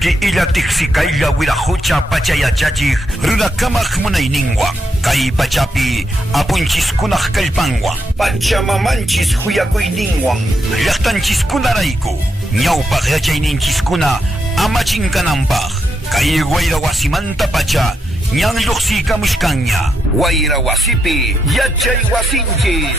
juntiki illa tiksikailla wirajucha pachayachachik runakamaq munayninwan kay pachapi apunchiskunaq kallpanwan pachamamanchis huyakuyninwan llaqtanchiskunarayku ñawpaq yachayninchiskuna amachinkananpaq kay wayra wasimanta pacha ñan lluqsiykamushkanña wayra wasipi yachay wasinchis.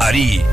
Ari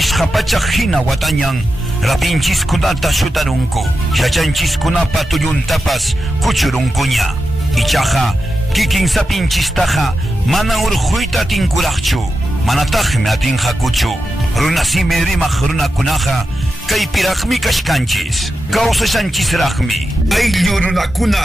pishqa pachaq hina watañan rapinchiskunata shutarunku. Yachanchiskunapa tulluntapas kuchurunkuña. Ichaqa kikin sapinchistaqa mana urjuyta tinkuraqchu. Manataqmi atinqakuchu. Runasimi rimaq runakunaqa kaypiraqmi kashkanchis. Kawsashanchisraqmi ayllu runakuna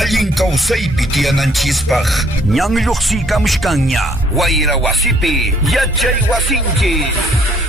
allin kawsaypi tiyananchispaq. Ñan lluqsiykamushkanña wayra wasipi yachay wasinchis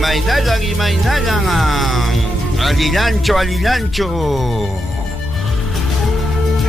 Imainayan, imainayan. Alilancho, alilancho.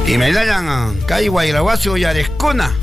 Imainayan. Kay wayrawasi uyareskuna.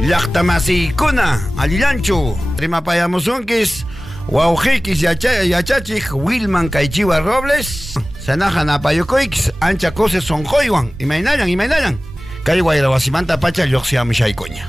Llaqtamasiykuna. Alilancho. Rimapayamusunkis. Wauhikis yachachik Wilman Kaichiwa Robles. Sanaja napayukoix. Ancha coses son joywan. Imainayan, imainayan. Kay wayrawasimanta pacha lluqsiamushaykuña.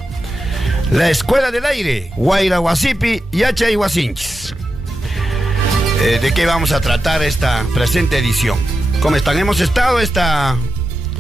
La Escuela del Aire, Guairahuasipi, Yachay Huasinchis. Eh, ¿De qué vamos a tratar esta presente edición? ¿Cómo están? Hemos estado esta,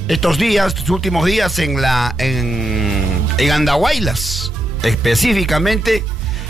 estos días, estos últimos días en, la, en, en Andahuaylas, específicamente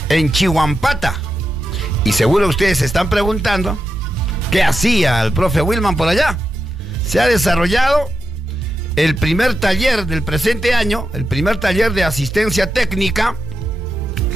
en Chihuampata. Y seguro ustedes se están preguntando qué hacía el profe Wilman por allá. Se ha desarrollado el primer taller del presente año, el primer taller de asistencia técnica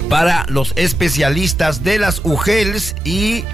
para los especialistas de las UGELS y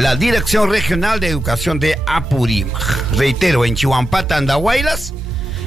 la Dirección Regional de Educación de Apurímac. Reitero, en Chihuampata, Andahuaylas,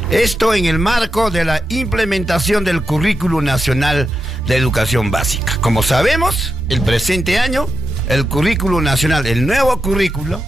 esto en el marco de la implementación del Currículo Nacional de Educación Básica. Como sabemos, el presente año, el Currículo Nacional, el nuevo currículo,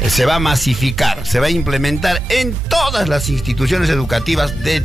eh, se va a masificar, se va a implementar en todas las instituciones educativas de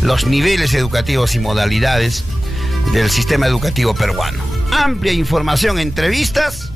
los niveles educativos y modalidades del sistema educativo peruano. Amplia información, entrevistas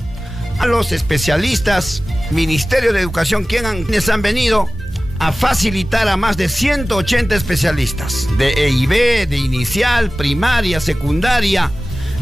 a los especialistas, Ministerio de Educación, quienes han venido a facilitar a más de 180 especialistas de EIB, de inicial, primaria, secundaria,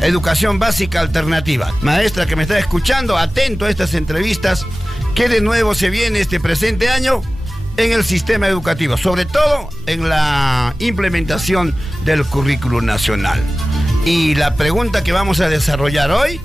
educación básica alternativa. Maestra que me está escuchando, atento a estas entrevistas, que de nuevo se viene este presente año en el sistema educativo, sobre todo en la implementación del currículo nacional. Y la pregunta que vamos a desarrollar hoy,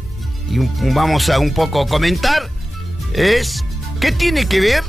y vamos a un poco comentar, es ¿qué tiene que ver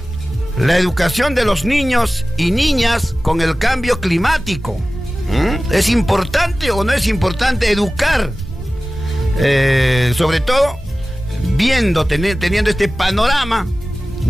la educación de los niños y niñas con el cambio climático? ¿Mm? ¿Es importante o no es importante educar? Eh, sobre todo viendo, teniendo este panorama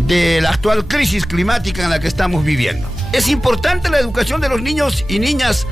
de la actual crisis climática en la que estamos viviendo. ¿Es importante la educación de los niños y niñas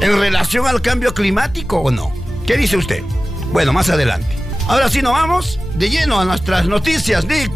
en relación al cambio climático o no? ¿Qué dice usted? Bueno, más adelante. Ahora sí nos vamos de lleno a nuestras noticias, Nick.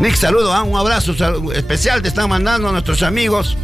Nick, saludo, ¿ah? un abrazo especial te están mandando nuestros amigos,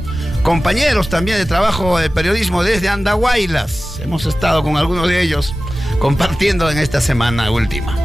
compañeros también de trabajo de periodismo desde Andahuaylas. Hemos estado con algunos de ellos compartiendo en esta semana última.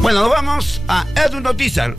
Bueno, nos vamos a Edu Noticias,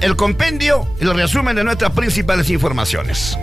el compendio y el resumen de nuestras principales informaciones.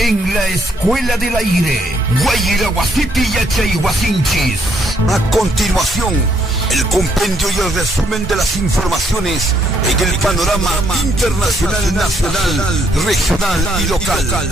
En la Escuela del Aire, Guayra Guasipi Yachay Guasinchis. A continuación, el compendio y el resumen de las informaciones en el panorama internacional, nacional, regional y local.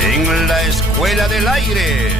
En la Escuela del Aire,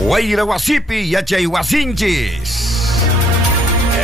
Guayra Guasipi Yachay Guasinchis.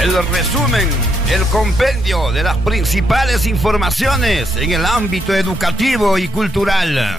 El resumen el compendio de las principales informaciones en el ámbito educativo y cultural.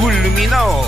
Culminó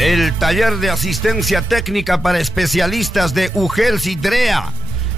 el taller de asistencia técnica para especialistas de UGEL Sidrea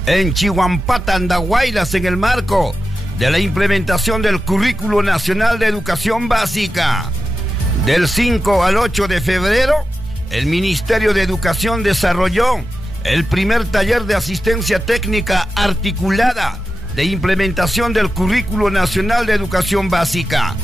en Chihuampata, Andahuaylas, en el marco de la implementación del Currículo Nacional de Educación Básica. Del 5 al 8 de febrero el Ministerio de Educación desarrolló el primer taller de asistencia técnica articulada de implementación del Currículo Nacional de Educación Básica,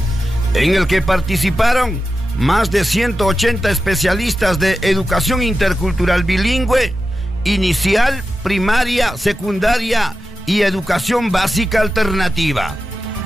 en el que participaron más de 180 especialistas de educación intercultural bilingüe, inicial, primaria, secundaria y educación básica alternativa.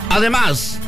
Además,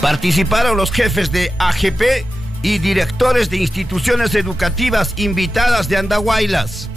participaron los jefes de AGP y directores de instituciones educativas invitadas de Andahuaylas.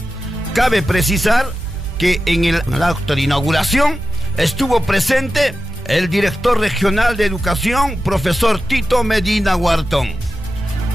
Cabe precisar que en el acto de inauguración estuvo presente el director regional de educación, profesor Tito Medina Huartón.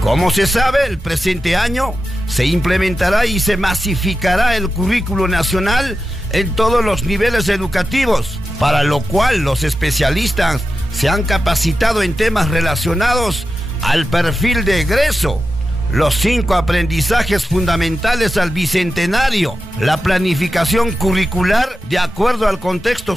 Como se sabe, el presente año se implementará y se masificará el currículo nacional en todos los niveles educativos, para lo cual los especialistas se han capacitado en temas relacionados al perfil de egreso, los cinco aprendizajes fundamentales al bicentenario, la planificación curricular de acuerdo al contexto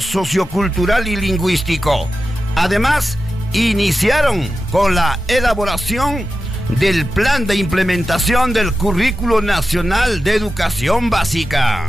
sociocultural y lingüístico. Además, iniciaron con la elaboración del plan de implementación del Currículo Nacional de Educación Básica.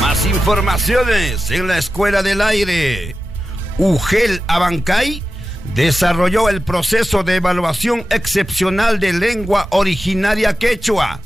Más informaciones en la Escuela del Aire. UGEL Abancay desarrolló el proceso de evaluación excepcional de lengua originaria quechua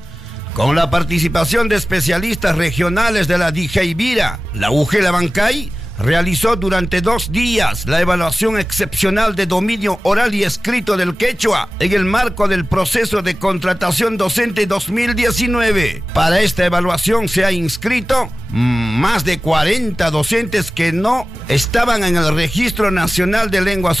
con la participación de especialistas regionales de la Vira, la UGEL Abancay realizó durante dos días la evaluación excepcional de dominio oral y escrito del quechua en el marco del proceso de contratación docente 2019. Para esta evaluación se ha inscrito más de 40 docentes que no estaban en el Registro Nacional de Lenguas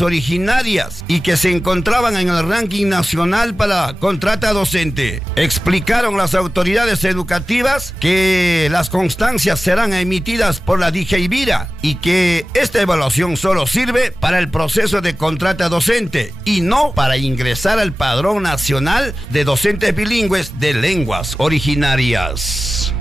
Originarias y que se encontraban en el ranking nacional para contrata docente. Explicaron las autoridades educativas que las constancias serán emitidas por la DIGEIVIRA y que esta evaluación solo sirve para el proceso de contrata docente y no para ingresar al Padrón Nacional de Docentes Bilingües de Lenguas Originarias.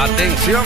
Atención.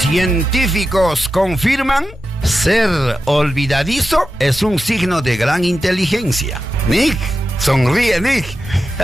Científicos confirman ser olvidadizo es un signo de gran inteligencia. Nick, sonríe Nick.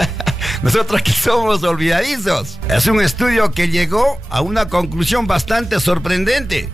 Nosotros que somos olvidadizos. Es un estudio que llegó a una conclusión bastante sorprendente.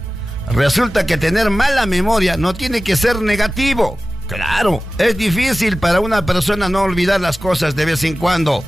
Resulta que tener mala memoria no tiene que ser negativo. Claro, es difícil para una persona no olvidar las cosas de vez en cuando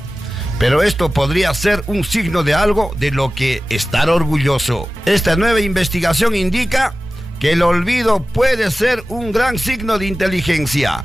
pero esto podría ser un signo de algo de lo que estar orgulloso. Esta nueva investigación indica que el olvido puede ser un gran signo de inteligencia.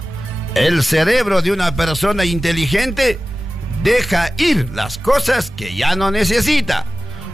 El cerebro de una persona inteligente deja ir las cosas que ya no necesita,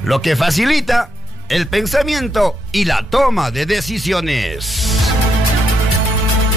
lo que facilita el pensamiento y la toma de decisiones.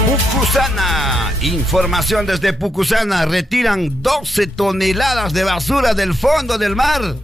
Pucusana. Información desde Pucusana. Retiran 12 toneladas de basura del fondo del mar.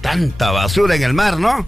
Tanta basura en el mar, ¿no?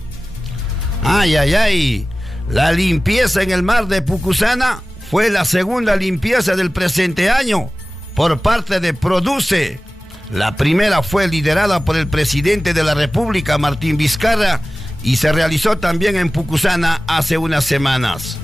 Ay, ay, ay. La limpieza en el mar de Pucusana fue la segunda limpieza del presente año por parte de Produce. La primera fue liderada por el presidente de la República, Martín Vizcarra, y se realizó también en Pucusana hace unas semanas.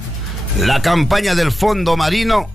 La campaña del Fondo Marino,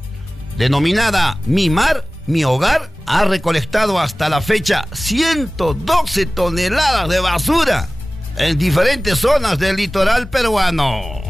denominada Mi Mar, Mi Hogar, ha recolectado hasta la fecha 112 toneladas de basura en diferentes zonas del litoral peruano.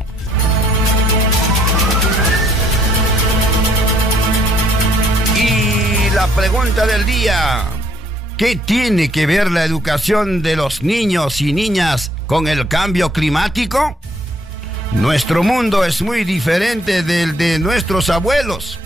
Y la pregunta del día, ¿qué tiene que ver la educación de los niños y niñas con el cambio climático? Nuestro mundo es muy diferente del de nuestros abuelos.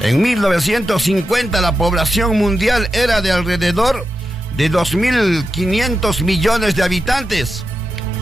En 1950 la población mundial era de alrededor de 2.500 millones de habitantes.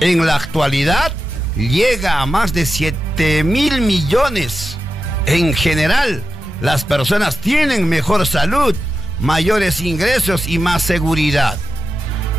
En la actualidad llega a más de 7.000 millones. En general, las personas tienen mejor salud, mayores ingresos y más seguridad.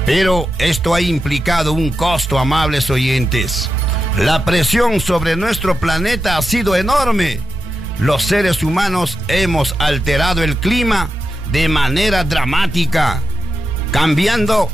Pero esto ha implicado un costo, amables oyentes. La presión sobre nuestro planeta ha sido enorme. Los seres humanos hemos alterado el clima de manera dramática, cambiando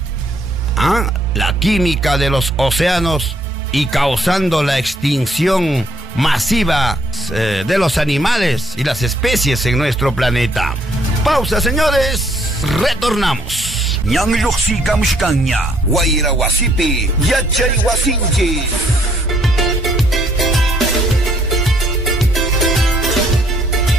¿ah? la química de los océanos y causando la extinción masiva eh, de los animales y las especies en nuestro planeta. Pausa, señores. Retornamos. Guaira Wasipi, Yachay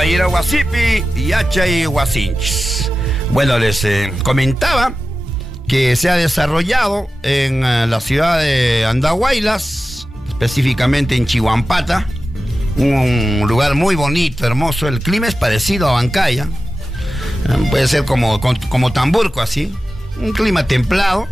Guayira Guasipi y Achay. Bueno, les eh, comentaba que se ha desarrollado en eh, la ciudad de Andahuaylas, específicamente en Chihuampata, un lugar muy bonito, hermoso. El clima es parecido a Bancaya, eh, puede ser como, como Tamburco así, un clima templado,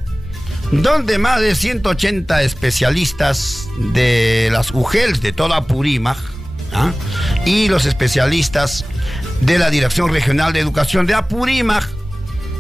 donde más de 180 especialistas de las UGELs de toda Purímac ¿ah? Y los especialistas de la Dirección Regional de Educación de Apurímac,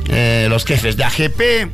eh, los jefes de AGP,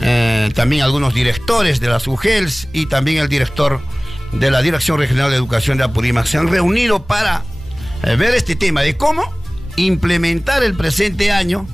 eh, también algunos directores de las UGELS y también el director de la Dirección Regional de Educación de Apurímac se han reunido para eh, ver este tema de cómo implementar el presente año,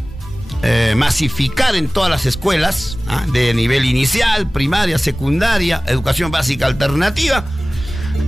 masificar en todas las escuelas ¿ah? de nivel inicial, primaria, secundaria, educación básica alternativa,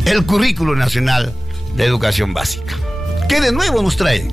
el currículo nacional de educación básica. ¿Qué de nuevo nos trae?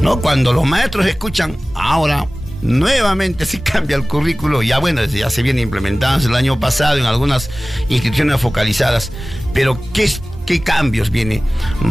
¿No? Cuando los maestros escuchan, ahora nuevamente se cambia el currículo, ya bueno, ya se viene implementando el año pasado en algunas instituciones focalizadas, pero ¿qué, qué cambios viene,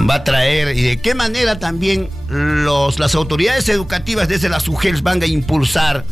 va a traer y de qué manera también los, las autoridades educativas desde las UGELS van a impulsar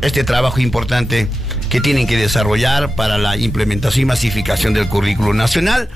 este trabajo importante que tienen que desarrollar para la implementación y masificación del currículo nacional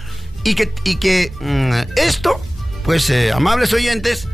y que, y que mm, esto, pues, eh, amables oyentes,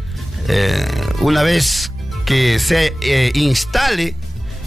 eh, una vez que se eh, instale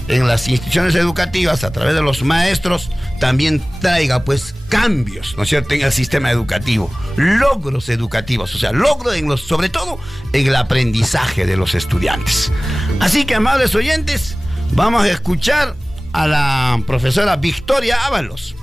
en las instituciones educativas a través de los maestros, también traiga pues cambios, ¿no en el sistema educativo, logros educativos, o sea, logros en los, sobre todo en el aprendizaje de los estudiantes. Así que, amables oyentes, vamos a escuchar a la profesora Victoria Ábalos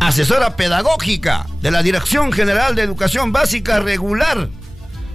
asesora pedagógica de la Dirección General de Educación Básica Regular.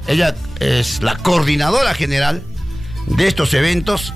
Ella es la coordinadora general de estos eventos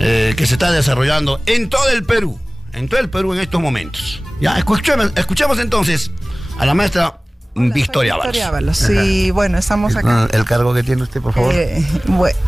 eh, que se está desarrollando en todo el Perú, en todo el Perú en estos momentos. Ya, escuchemos, escuchemos entonces a la maestra Victoria Ábalos. Sí, bueno, estamos acá. ¿El cargo que tiene usted, por favor? Eh,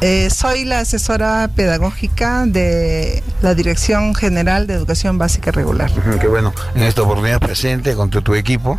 eh, soy la asesora pedagógica de la Dirección General de Educación Básica Regular. Qué bueno. En esta oportunidad presente con tu, tu equipo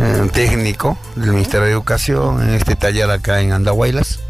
eh, técnico del Ministerio de Educación en este taller acá en Andahuaylas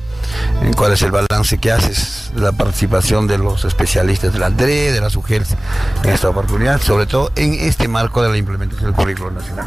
cuál es el balance que haces de la participación de los especialistas de la DRE, de las UGELS en esta oportunidad, sobre todo en este marco de la implementación del currículo nacional.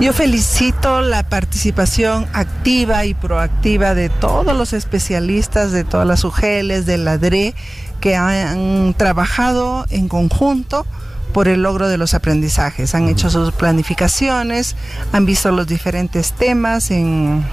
Yo felicito la participación activa y proactiva de todos los especialistas de todas las UGELs, de la DRE, que han trabajado en conjunto por el logro de los aprendizajes. Han hecho sus planificaciones, han visto los diferentes temas en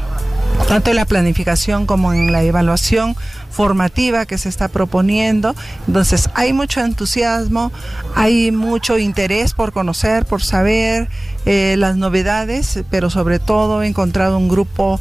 tanto en la planificación como en la evaluación formativa que se está proponiendo. Entonces hay mucho entusiasmo, hay mucho interés por conocer, por saber eh, las novedades, pero sobre todo he encontrado un grupo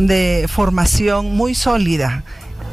de formación muy sólida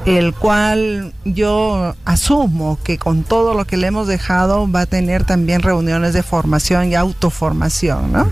el cual yo asumo que con todo lo que le hemos dejado va a tener también reuniones de formación y autoformación, ¿no?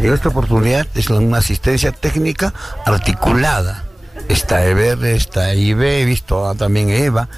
Y esta oportunidad es una asistencia técnica articulada. Está EBR, está IB, he visto también EVA.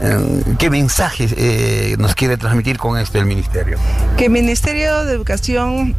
Eh, ¿Qué mensaje eh, nos quiere transmitir con esto el Ministerio? Que el Ministerio de Educación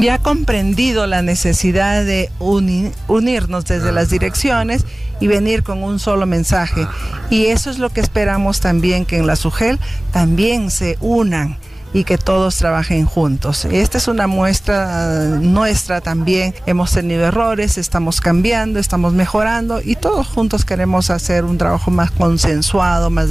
ya ha comprendido la necesidad de unirnos desde las direcciones y venir con un solo mensaje. Y eso es lo que esperamos también que en la SUGEL también se unan y que todos trabajen juntos. Esta es una muestra nuestra también. Hemos tenido errores, estamos cambiando, estamos mejorando y todos juntos queremos hacer un trabajo más consensuado, más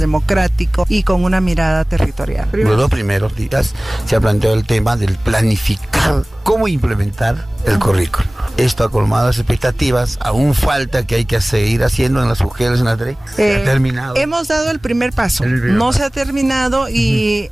democrático y con una mirada territorial. Los dos primeros días se ha planteado el tema del planificar cómo implementar el currículo. Esto ha colmado las expectativas, aún falta que hay que seguir haciendo en las mujeres en la. Eh, terminado. Hemos dado el primer paso, no se ha terminado y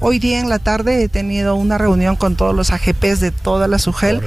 hoy día en la tarde he tenido una reunión con todos los AGPs de toda la SUGEL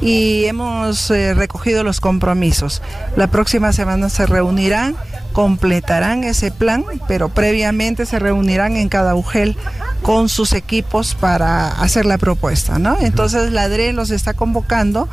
y hemos eh, recogido los compromisos. La próxima semana se reunirán completarán ese plan, pero previamente se reunirán en cada UGEL con sus equipos para hacer la propuesta, ¿no? Entonces la DRE los está convocando,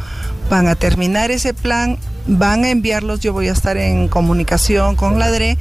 van a terminar ese plan van a enviarlos, yo voy a estar en comunicación con la DRE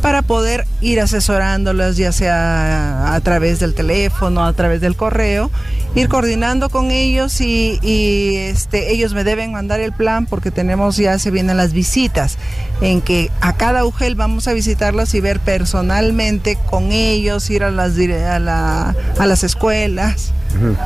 para poder ir asesorándolos, ya sea a través del teléfono, a través del correo, ir coordinando con ellos y, este, ellos me deben mandar el plan porque tenemos, ya se vienen las visitas, en que a cada UGEL vamos a visitarlos y ver personalmente con ellos, ir a las, a, a las escuelas,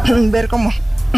ver cómo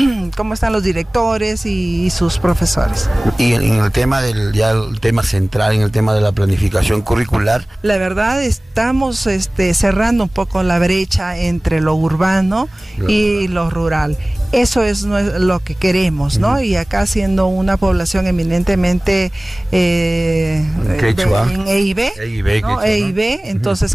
cómo están los directores y, sus profesores. Y en, el tema del ya el tema central, en el tema de la planificación curricular. La verdad estamos este, cerrando un poco la brecha entre lo urbano y lo rural. Eso es lo que queremos, ¿no? Y acá siendo una población eminentemente eh, en EIB, EIB, e entonces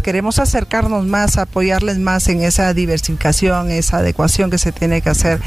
queremos acercarnos más, apoyarles más en esa diversificación, esa adecuación que se tiene que hacer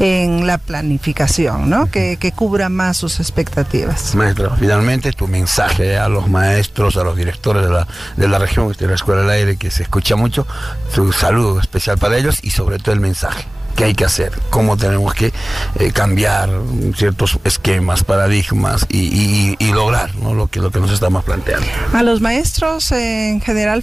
en la planificación, ¿no? Que, que cubra más sus expectativas. Maestro, finalmente tu mensaje a los maestros, a los directores de la, de la región, de la Escuela del Aire, que se escucha mucho, su saludo especial para ellos y sobre todo el mensaje qué hay que hacer, cómo tenemos que eh, cambiar ciertos esquemas, paradigmas y, lograr lo, que, lo que nos estamos planteando. A los maestros en general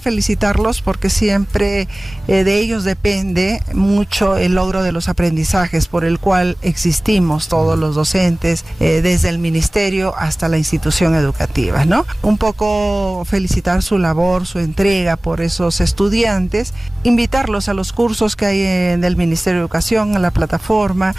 felicitarlos porque siempre eh, de ellos depende mucho el logro de los aprendizajes por el cual existimos todos los docentes, eh, desde el ministerio hasta la institución educativa, ¿no? Un poco felicitar su labor, su entrega por esos estudiantes, invitarlos a los cursos que hay en el Ministerio de Educación a la plataforma,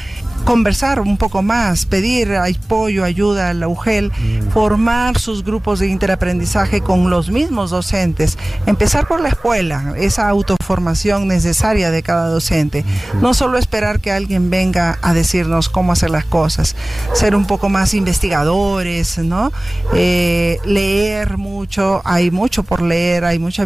conversar un poco más, pedir apoyo, ayuda a la UGEL, mm. formar sus grupos de interaprendizaje con los mismos docentes, empezar por la escuela, esa autoformación necesaria de cada docente, no solo esperar que alguien venga a decirnos cómo hacer las cosas, ser un poco más investigadores, ¿no? Eh, leer mucho, hay mucho por leer, hay mucha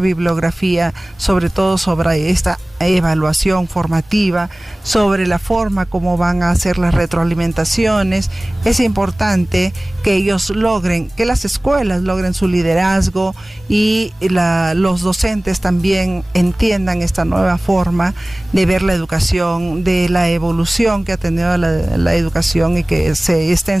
bibliografía, sobre todo sobre esta evaluación formativa, sobre la forma como van a hacer las retroalimentaciones. Es importante que ellos logren, que las escuelas logren su liderazgo y los docentes también entiendan esta nueva forma de ver la educación, de la evolución que ha tenido la, educación y que se estén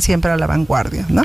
siempre a la vanguardia. ¿no?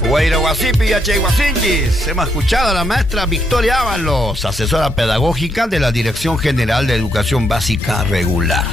Guaira Wasipi, Yachay Wasinchis. Hemos escuchado a la maestra Victoria Ábalos, asesora pedagógica de la Dirección General de Educación Básica Regular.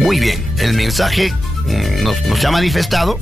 Muy bien, el mensaje mm, nos, nos ha manifestado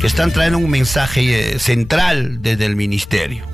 que están trayendo un mensaje eh, central desde el ministerio.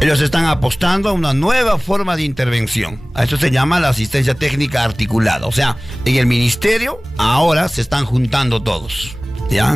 Ellos están apostando a una nueva forma de intervención. A eso se llama la asistencia técnica articulada. O sea, en el ministerio ahora se están juntando todos.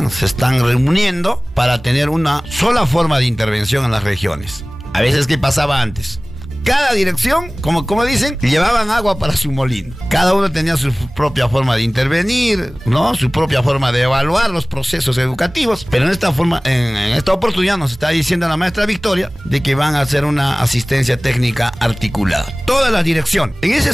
Se están reuniendo para tener una sola forma de intervención en las regiones. A veces, ¿qué pasaba antes? Cada dirección, como, como dicen, llevaban agua para su molino. Cada uno tenía su propia forma de intervenir, ¿no? Su propia forma de evaluar los procesos educativos. Pero en esta forma, en, esta oportunidad nos está diciendo la maestra Victoria de que van a hacer una asistencia técnica articulada. Toda la dirección. En ese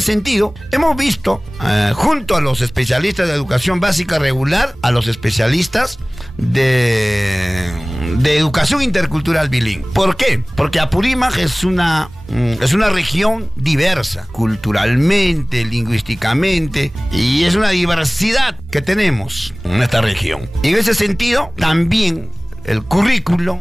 sentido, hemos visto, eh, junto a los especialistas de educación básica regular, a los especialistas de, de educación intercultural bilingüe. ¿Por qué? Porque Apurímac es una Mm, es una región diversa, culturalmente, lingüísticamente, y es una diversidad que tenemos en esta región. Y en ese sentido, también el currículo,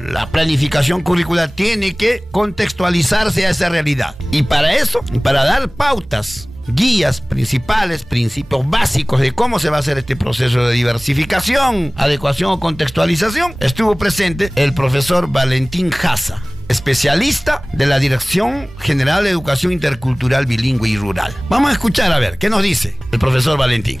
la planificación curricular tiene que contextualizarse a esa realidad. Y para eso, para dar pautas guías principales, principios básicos de cómo se va a hacer este proceso de diversificación, adecuación o contextualización, estuvo presente el profesor Valentín Haza especialista de la Dirección General de Educación Intercultural Bilingüe y Rural. Vamos a escuchar a ver qué nos dice el profesor Valentín.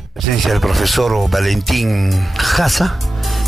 Presencia del profesor Valentín Jaza,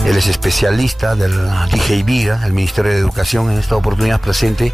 Él es especialista del DGIVIRA, el Ministerio de Educación, en esta oportunidad presente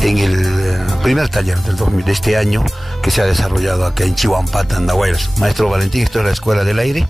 en el eh, primer taller del de este año que se ha desarrollado acá en Chihuampata, Andahuaylas. Maestro Valentín, esto es la Escuela del Aire,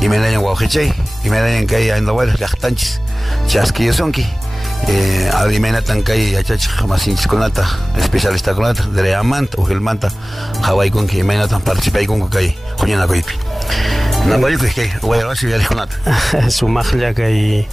y me en Guajechay, y me en Kaya Andahuaylas, Yachtanchis, Chasquillosonki. Eh, alimena tankay yachach masinchis kunata especialista kunata dreamanta ujilmanta hawai kunki imena tan participay kunku kay kuñana koypi Nambayuku kay wayrawasi yari kunata sumaqlla kay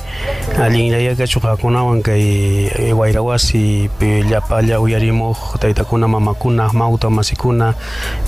allinllaya chuqakunawan kay wayrawasi pi llapalla uyarimuq taytakuna mamakuna mauta masikuna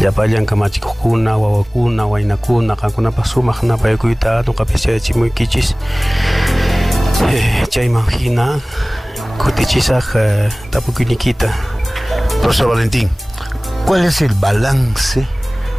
llapallan kamachikuqkuna wawakuna waynakuna qankunapas sumaq napayakuyta nuqapis chayachimuykichis chayman hina kutichisaq tapukuynikita Profesor Valentín, ¿cuál es el balance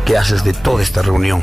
que haces de toda esta reunión?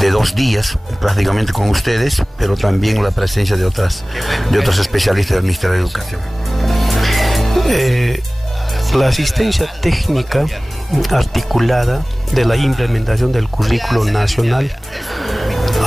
de dos días prácticamente con ustedes, pero también la presencia de otras de otros especialistas del Ministerio de Educación. Eh, la asistencia técnica articulada de la implementación del currículo nacional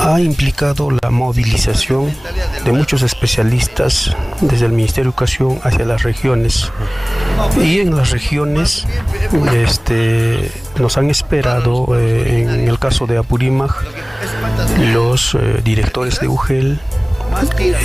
ha implicado la movilización de muchos especialistas desde el Ministerio de Educación hacia las regiones. Y en las regiones este, nos han esperado, eh, en el caso de Apurímac, los eh, directores de UGEL,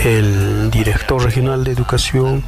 el director regional de educación,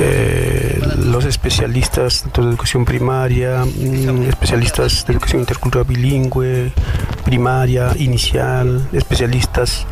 eh, los especialistas de educación primaria, mm, especialistas de educación intercultural bilingüe, primaria, inicial, especialistas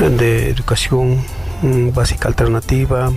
de educación mm, básica alternativa,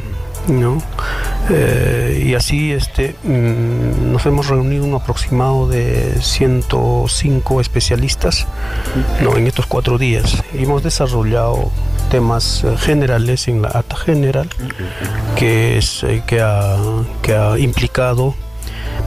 ¿no? Eh, y así este, mm, nos hemos reunido un aproximado de 105 especialistas ¿no? en estos cuatro días. Y hemos desarrollado temas eh, generales en la ATA general que, es, eh, que, ha, que ha implicado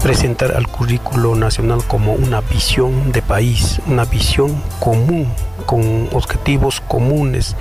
presentar al currículo nacional como una visión de país, una visión común con objetivos comunes,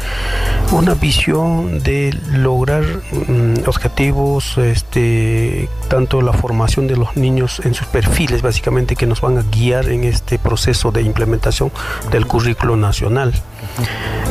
una visión de lograr mm, objetivos, este, tanto la formación de los niños en sus perfiles, básicamente que nos van a guiar en este proceso de implementación del currículo nacional.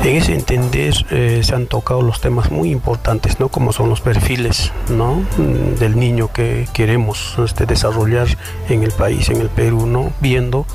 En ese entender eh, se han tocado los temas muy importantes, ¿no? Como son los perfiles, ¿no? Mm, del niño que queremos este, desarrollar en el país, en el Perú, ¿no? Viendo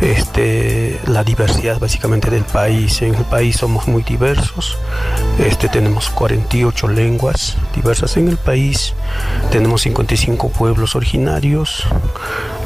este, la diversidad básicamente del país. En el país somos muy diversos, este, tenemos 48 lenguas diversas en el país, tenemos 55 pueblos originarios,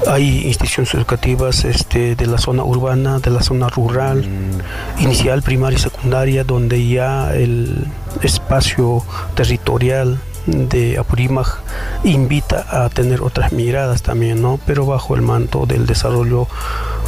hay instituciones educativas este, de la zona urbana, de la zona rural, mm. inicial, primaria y secundaria, donde ya el espacio territorial de Apurímac invita a tener otras miradas también, ¿no? Pero bajo el manto del desarrollo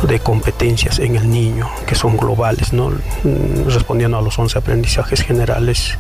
de competencias en el niño, que son globales, ¿no? Mm, respondiendo a los 11 aprendizajes generales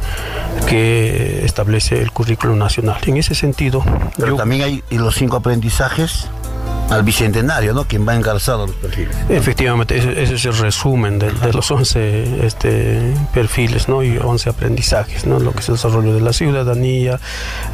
que establece el currículo nacional. En ese sentido... Pero también hay los cinco aprendizajes al bicentenario, ¿no? Quien va engarzado los perfiles. Efectivamente, ese, es el resumen de, los 11 este, perfiles, ¿no? Y 11 aprendizajes, ¿no? Lo que es el desarrollo de la ciudadanía,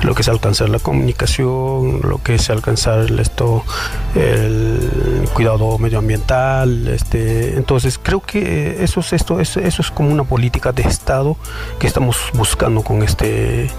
lo que es alcanzar la comunicación, lo que es alcanzar el, esto, el cuidado medioambiental, este, entonces creo que eso es esto, eso, eso es como una política de Estado que estamos buscando con este,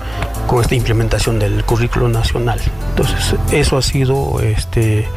con esta implementación del currículo nacional. Entonces, eso ha sido este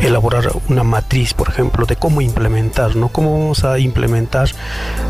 elaborar una matriz, por ejemplo, de cómo implementar, ¿no? Cómo vamos a implementar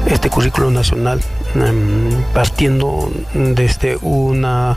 este currículo nacional em, partiendo desde una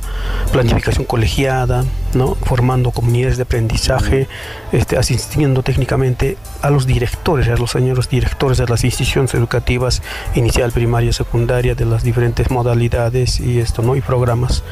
planificación colegiada, ¿no? formando comunidades de aprendizaje, este, asistiendo técnicamente a los directores, a los señores directores de las instituciones educativas inicial, primaria, secundaria, de las diferentes modalidades y esto, ¿no? y programas.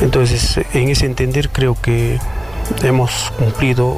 Entonces, en ese entender creo que hemos cumplido,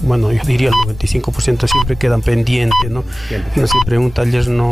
bueno, yo diría el 95% siempre quedan pendientes, ¿no? Uno se pregunta, ayer no,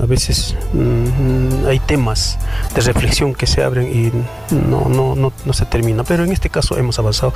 a veces mm, hay temas de reflexión que se abren y no, no, no, no, se termina, pero en este caso hemos avanzado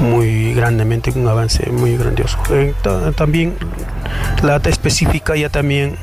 muy grandemente, un avance muy grandioso. Eh, también la data específica ya también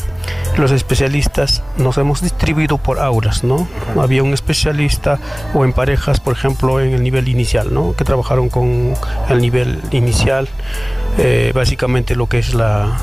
los especialistas nos hemos distribuido por aulas, ¿no? Había un especialista o en parejas, por ejemplo, en el nivel inicial, ¿no? Que trabajaron con el nivel inicial, eh, básicamente lo que es la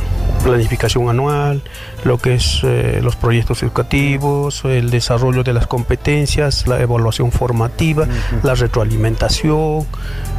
planificación anual, lo que es eh, los proyectos educativos, el desarrollo de las competencias, la evaluación formativa, la retroalimentación,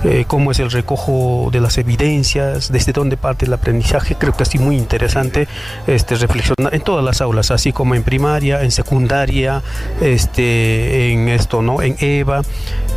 eh, cómo es el recojo de las evidencias, desde dónde parte el aprendizaje. Creo que es muy interesante este, reflexionar en todas las aulas, así como en primaria, en secundaria, este, en esto, ¿no? En EVA.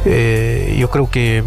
Eh, yo creo que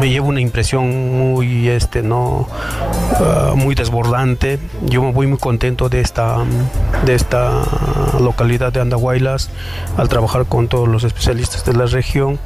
me llevo una impresión muy este no ah, muy desbordante yo me voy muy contento de esta de esta localidad de Andahuaylas al trabajar con todos los especialistas de la región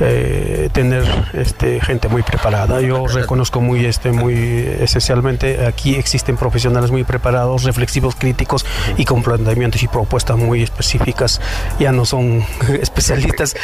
eh, tener este gente muy preparada yo reconozco muy este muy esencialmente aquí existen profesionales muy preparados reflexivos críticos y con planteamientos y propuestas muy específicas ya no son especialistas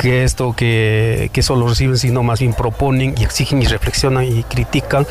que esto que, que solo reciben sino más proponen y exigen y reflexionan y critican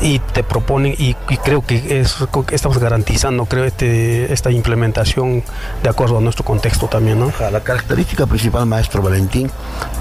y te proponen y, creo que es, estamos garantizando creo este, esta implementación de acuerdo a nuestro contexto también. ¿no? La característica principal, maestro Valentín,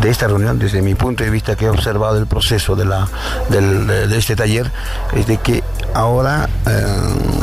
de esta reunión, desde mi punto de vista que he observado el proceso de, la, de este taller, es de que ahora eh,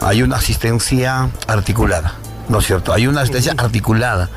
hay una asistencia articulada. ¿no es cierto? Hay una asistencia articulada,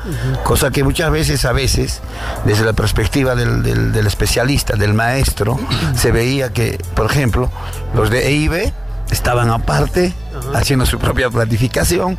cosa que muchas veces, a veces, desde la perspectiva del, especialista, del maestro, se veía que, por ejemplo, los de EIB estaban aparte haciendo su propia planificación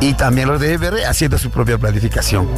y también los de EBR haciendo su propia planificación.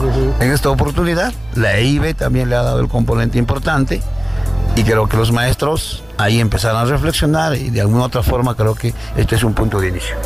En esta oportunidad, la EIB también le ha dado el componente importante y creo que los maestros ahí empezaron a reflexionar y de alguna otra forma creo que este es un punto de inicio.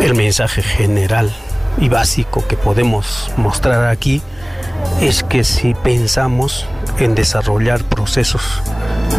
El mensaje general y básico que podemos mostrar aquí es que si pensamos en desarrollar procesos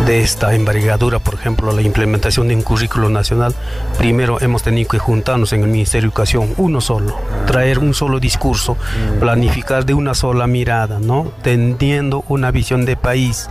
de esta envergadura, por ejemplo, la implementación de un currículo nacional, primero hemos tenido que juntarnos en el Ministerio de Educación, uno solo, traer un solo discurso, planificar de una sola mirada, ¿no? Teniendo una visión de país.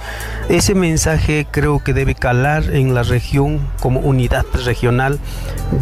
Ese mensaje creo que debe calar en la región como unidad regional,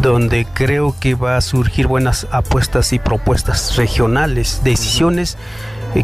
donde creo que va a surgir buenas apuestas y propuestas regionales, decisiones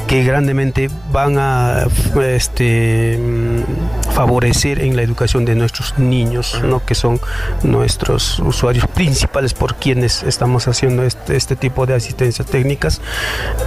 que grandemente van a este, mm, favorecer en la educación de nuestros niños, ¿no? que son nuestros usuarios principales por quienes estamos haciendo este, este tipo de asistencias técnicas.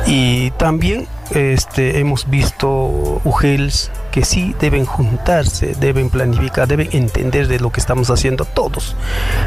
Y también este, hemos visto UGELs que sí deben juntarse, deben planificar, deben entender de lo que estamos haciendo todos,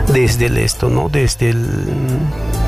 desde el esto, ¿no? Desde el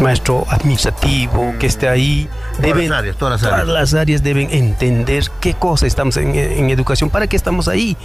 maestro administrativo que esté ahí, deben, las áreas, todas, las, áreas. deben entender qué cosa estamos en, educación, para qué estamos ahí.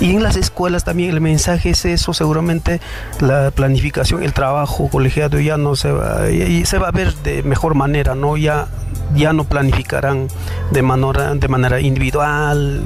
Y en las escuelas también el mensaje es eso, seguramente la planificación, el trabajo colegiado ya no se va, y se va a ver de mejor manera, ¿no? Ya ya no planificarán de manera, de manera individual,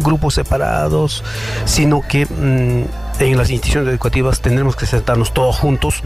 grupos separados, sino que mm, en las instituciones educativas tendremos que sentarnos todos juntos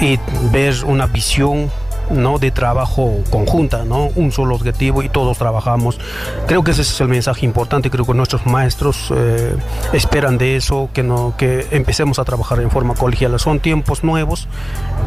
y ver una visión ¿no? de trabajo conjunta, ¿no? un solo objetivo y todos trabajamos. Creo que ese es el mensaje importante, creo que nuestros maestros eh, esperan de eso, que, no, que empecemos a trabajar en forma colegial. Son tiempos nuevos,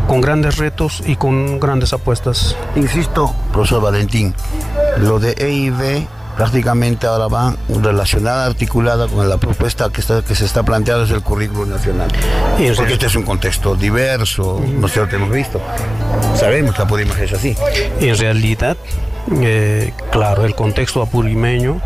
con grandes retos y con grandes apuestas. Insisto, profesor Valentín, lo de EIB prácticamente ahora va relacionada, articulada con la propuesta que, está, que se está planteando es el currículo nacional. Porque este es un contexto diverso, no sé lo que hemos visto. Sabemos que Apurímac es así. En realidad, eh, claro, el contexto apurimeño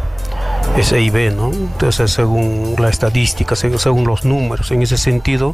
es EIB, ¿no? Entonces, según la estadística, según los números, en ese sentido,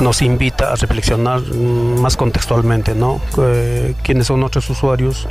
nos invita a reflexionar más contextualmente, ¿no? Eh, ¿Quiénes son nuestros usuarios?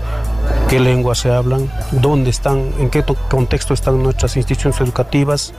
¿Qué lenguas se hablan? ¿Dónde están? ¿En qué contexto están nuestras instituciones educativas?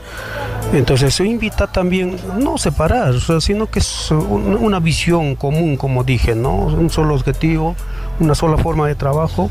Entonces, eso invita también no separar, sino que es una visión común, como dije, ¿no? Un solo objetivo, una sola forma de trabajo,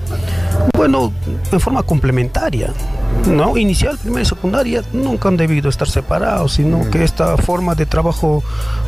bueno, en forma complementaria ¿no? Inicial, primaria y secundaria nunca han debido estar separados, sino que esta forma de trabajo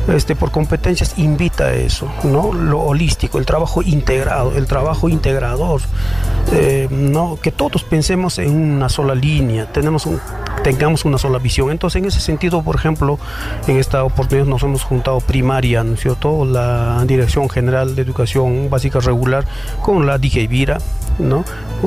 este, por competencias invita a eso, ¿no? Lo holístico, el trabajo integrado, el trabajo integrador, eh, ¿no? Que todos pensemos en una sola línea, tenemos un, tengamos una sola visión. Entonces, en ese sentido, por ejemplo, en esta oportunidad nos hemos juntado primaria, ¿no es cierto? La Dirección General de Educación Básica Regular con la DIGEVIRA, ¿no?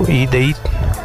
Y de ahí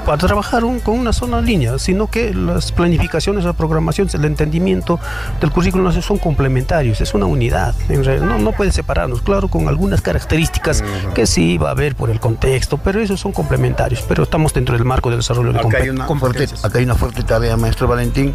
para trabajar con una sola línea, sino que las planificaciones, la programación, el entendimiento del currículum son complementarios, es una unidad, no, no puede separarnos, claro, con algunas características que sí va a haber por el contexto, pero esos son complementarios, pero estamos dentro del marco del desarrollo de acá hay una fuerte, Acá hay una fuerte tarea, maestro Valentín,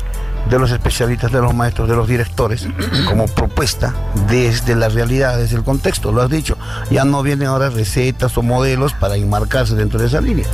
de los especialistas, de los maestros, de los directores, como propuesta desde la realidad, desde el contexto, lo has dicho. Ya no vienen ahora recetas o modelos para enmarcarse dentro de esa línea.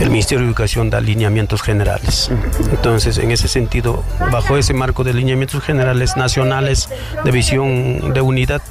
El Ministerio de Educación da lineamientos generales. Entonces, en ese sentido, bajo ese marco de lineamientos generales nacionales de visión de unidad,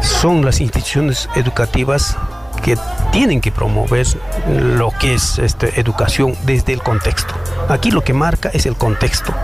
son las instituciones educativas que tienen que promover lo que es este, educación desde el contexto. Aquí lo que marca es el contexto.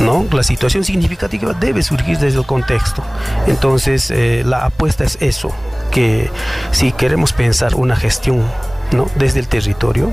¿no? La situación significativa debe surgir desde el contexto. Entonces, eh, la apuesta es eso, que si queremos pensar una gestión ¿no? desde el territorio,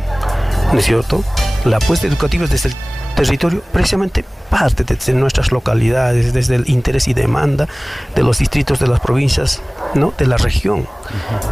¿no es cierto? La apuesta educativa es desde el territorio precisamente parte desde nuestras localidades, desde el interés y demanda de los distritos de las provincias, ¿no? de la región.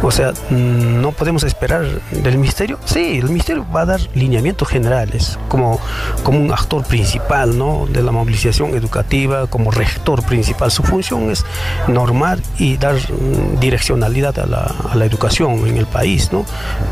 O sea, mm, no podemos esperar del ministerio. Sí, el ministerio va a dar lineamientos generales como, como un actor principal ¿no? de la movilización educativa, como rector principal. Su función es normar y dar mm, direccionalidad a la, educación en el país, ¿no?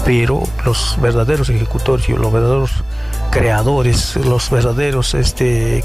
pero los verdaderos ejecutores y los verdaderos creadores, los verdaderos este,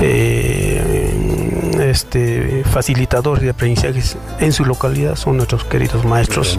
eh, este, facilitadores de aprendizajes en su localidad son nuestros queridos maestros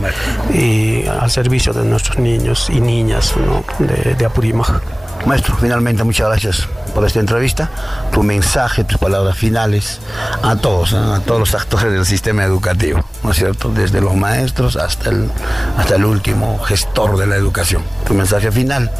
y al servicio de nuestros niños y niñas de, de Apurímac. Maestro, finalmente muchas gracias por esta entrevista, tu mensaje, tus palabras finales a todos, a todos los actores del sistema educativo, ¿no es cierto? Desde los maestros hasta el, hasta el último gestor de la educación. Tu mensaje final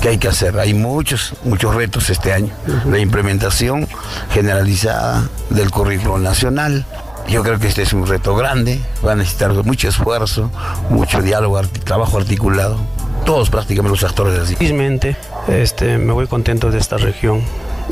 ¿Qué hay que hacer? Hay muchos, muchos retos este año. La implementación generalizada del currículo nacional. Yo creo que este es un reto grande, va a necesitar mucho esfuerzo, mucho diálogo, trabajo articulado. Todos prácticamente los actores así. Felizmente, este, me voy contento de esta región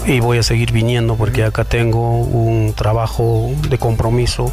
y voy a seguir viniendo porque acá tengo un trabajo de compromiso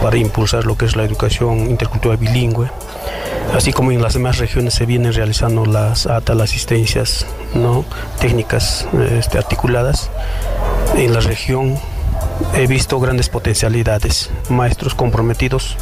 para impulsar lo que es la educación intercultural bilingüe así como en las demás regiones se vienen realizando las ATA, las asistencias ¿no? técnicas este, articuladas, en la región he visto grandes potencialidades, maestros comprometidos,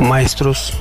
maestros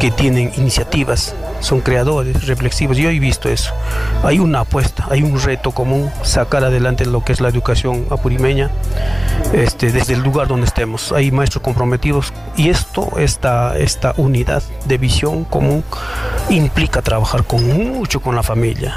que tienen iniciativas, son creadores, reflexivos. Yo he visto eso. Hay una apuesta, hay un reto común, sacar adelante lo que es la educación apurimeña este, desde el lugar donde estemos. Hay maestros comprometidos y esto, esta, esta unidad de visión común implica trabajar con mucho con la familia,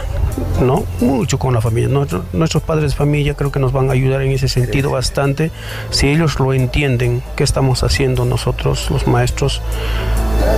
¿no? Mucho con la familia. nuestros padres de familia creo que nos van a ayudar en ese sentido bastante. Si ellos lo entienden, qué estamos haciendo nosotros, los maestros,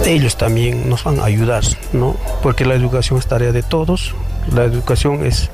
ellos también nos van a ayudar, ¿no? Porque la educación es tarea de todos, la educación es,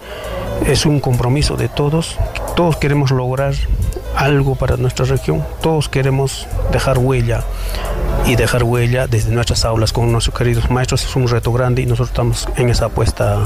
es un compromiso de todos, todos queremos lograr algo para nuestra región, todos queremos dejar huella y dejar huella desde nuestras aulas con nuestros queridos maestros es un reto grande y nosotros estamos en esa apuesta,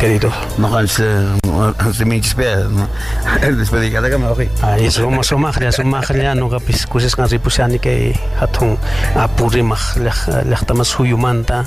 queridos. No. Ahí somos somagria, somagria, no capis cosas que ripusani que hatun apurimag lehtamas huyumanta,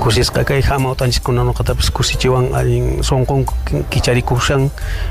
cosas que no son con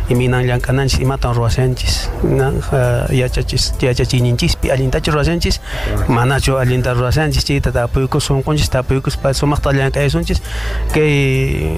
y minan y matan yachachis, yachachininchis, mana nacho alinta ruasanchis chita tapuykus sunqunchis tapuykus pa sumaqta llank'aysunchis kay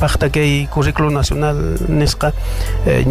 paqta kay currículo nacional nisqa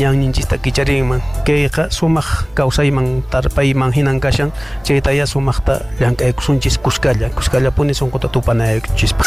ñanninchista kicharinman kayqa sumaq kawsayman tarpayman hinan kashan chayta ya sumaqta llank'aykusunchis kuskalla kuskallapuni sunquta tupanaykuchispa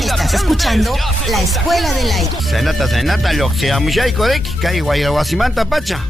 Estás escuchando La Escuela del Aire. Senata, senata, lo que se llama Kai Guayraguasimanta Pacha.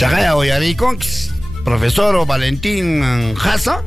Chagaya Oyariconx, profesor Valentín Jasa,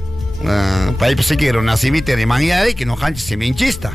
Para pues quiero nacimiento de mañana que no hanches seminchista.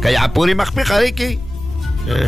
Que ya puri makpijare que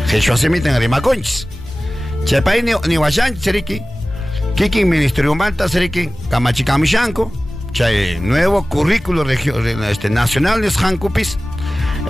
Jesús se meten a rimaconchis. Chapay ni washan seriki. Kiki Ministerio Manta seriki Kamachikamishanko. Chay nuevo currículo este, nacional de Hankupis.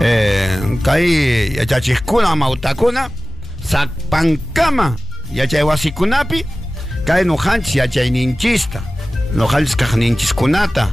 Eh, kai yachachiskuna mautakuna. Sakpankama yachay wasikunapi. Kai no hanchis yachay ninchista. No hanchis kaj ninchiskunata.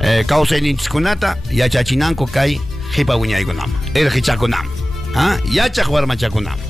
Eh, causa ninchiskunata yachachinanko kai hipa uñaykunama. El hichakunama. ¿Ah? Yachak warmachakunama.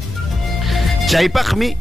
Chaypaqmi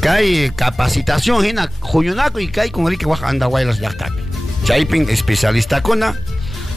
kay capacitación hina huyunaku y kay con rique waj anda wailas llaqtapi. Chaypin especialistakuna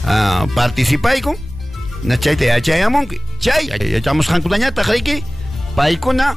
uh, participayku na chayta yachayamunki. Chay yachamos hankunañata riki paykuna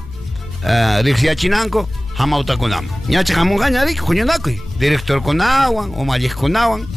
uh, riqsiyachinanku hamautakunama. Ñacha hamungaña riki huyunakuy directorkunawan o malliqkunawan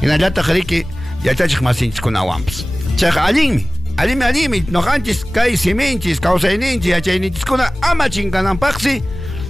hinallata riki yachachik masinchikunawanpas. Chayqa allinmi alimi alimi noqanchis kay siminchis kawsayninchis yachayninchiskuna ama chinkananpaqsi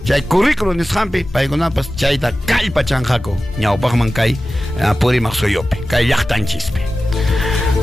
chay currículum nisqanpi paykunapas chayta kallpachanqaku ñawpaqman kay uh, purimaq suyupi kay llaqtanchispi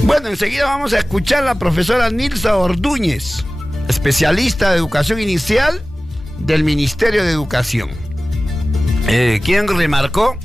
bueno enseguida vamos a escuchar a la profesora Nilsa Ordúñez especialista de educación inicial del Ministerio de Educación eh, quien remarcó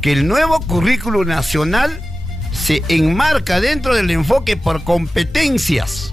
que el nuevo currículo nacional se enmarca dentro del enfoque por competencias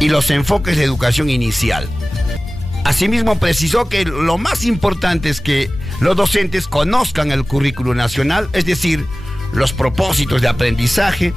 y los enfoques de educación inicial. Asimismo, precisó que lo más importante es que los docentes conozcan el currículo nacional, es decir, los propósitos de aprendizaje,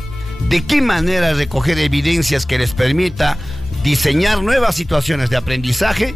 de qué manera recoger evidencias que les permita diseñar nuevas situaciones de aprendizaje.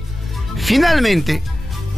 Finalmente,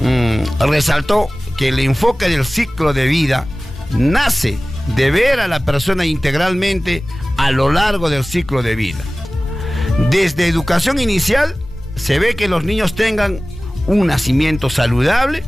mmm, resaltó que el enfoque del ciclo de vida nace de ver a la persona integralmente a lo largo del ciclo de vida. Desde educación inicial se ve que los niños tengan un nacimiento saludable,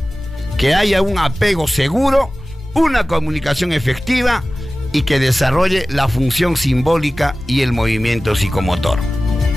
que haya un apego seguro, una comunicación efectiva y que desarrolle la función simbólica y el movimiento psicomotor.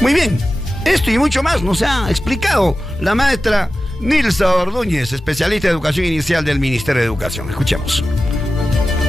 Muy bien, esto y mucho más nos ha explicado la maestra Nilsa Ordúñez, especialista de educación inicial del Ministerio de Educación. Escuchemos.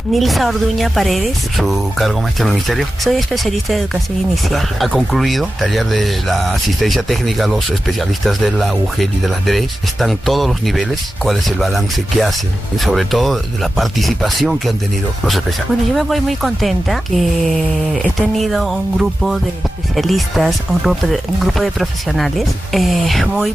Nilsa Orduña Paredes. ¿Su cargo maestro en el ministerio? Soy especialista de educación inicial. Ha concluido taller de la asistencia técnica, los especialistas de la UGEL y de las DRES. Están todos los niveles. ¿Cuál es el balance que hacen? Y sobre todo de la participación que han tenido los especialistas. Bueno, yo me voy muy contenta que he tenido un grupo de especialistas, un grupo de, un grupo de profesionales eh, muy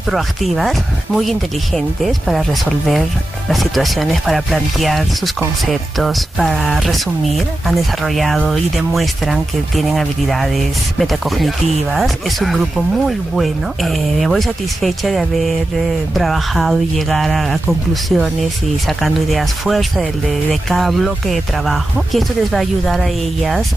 proactivas, muy inteligentes para resolver las situaciones, para plantear sus conceptos, para resumir, han desarrollado y demuestran que tienen habilidades metacognitivas. Es un grupo muy bueno. Eh, me voy satisfecha de haber eh, trabajado y llegar a, a, conclusiones y sacando ideas fuerza de, de, de, cada bloque de trabajo. Y esto les va a ayudar a ellas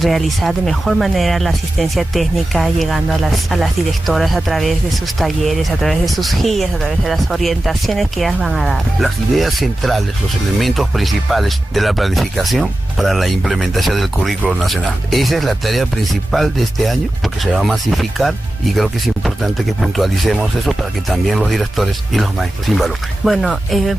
realizar de mejor manera la asistencia técnica, llegando a las, a las directoras a través de sus talleres, a través de sus guías, a través de las orientaciones que ellas van a dar. Las ideas centrales, los elementos principales de la planificación aplicación para la implementación del currículo nacional. Esa es la tarea principal de este año, porque se va a masificar y creo que es importante que puntualicemos eso para que también los directores y los maestros se involucren. Bueno, eh, en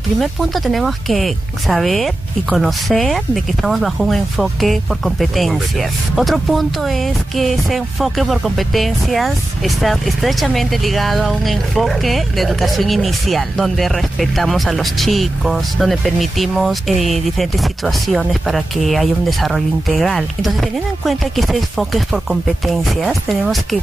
primer punto tenemos que saber y conocer de que estamos bajo un enfoque por competencias. Otro punto es que ese enfoque por competencias está estrechamente ligado a un enfoque de educación inicial, donde respetamos a los chicos, donde permitimos eh, diferentes situaciones para que haya un desarrollo integral. Entonces, teniendo en cuenta que este enfoque es por competencias, tenemos que el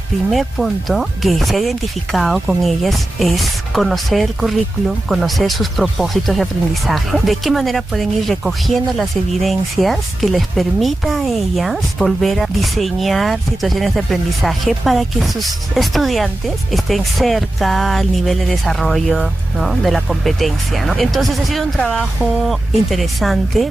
primer punto que se ha identificado con ellas es conocer el currículum, conocer sus propósitos de aprendizaje, de qué manera pueden ir recogiendo las evidencias que les permita a ellas volver a diseñar situaciones de aprendizaje para que sus estudiantes estén cerca al nivel de desarrollo ¿no? de la competencia. ¿no? Entonces, ha sido un trabajo interesante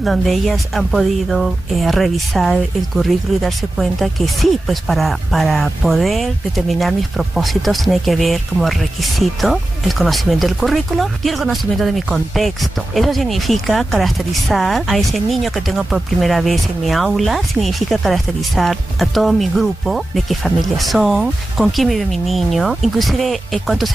donde ellas han podido eh, revisar el currículo y darse cuenta que sí, pues para, para poder determinar mis propósitos tiene que ver como requisito el conocimiento del currículo y el conocimiento de mi contexto. Eso significa caracterizar a ese niño que tengo por primera vez en mi aula, significa caracterizar a todo mi grupo, de qué familia son, con quién vive mi niño, inclusive eh, cuántos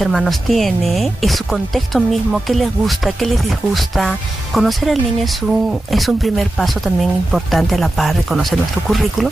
hermanos tiene, en su contexto mismo, qué les gusta, qué les disgusta. Conocer al niño es un, es un primer paso también importante a la par de conocer nuestro currículo,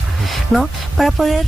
¿no? Para poder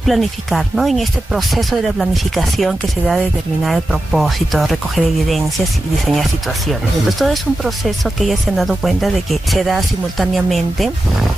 planificar, ¿no? En este proceso de la planificación que se da de determinar el propósito, recoger evidencias y diseñar situaciones. Entonces todo es un proceso que ellas se han dado cuenta de que se da simultáneamente,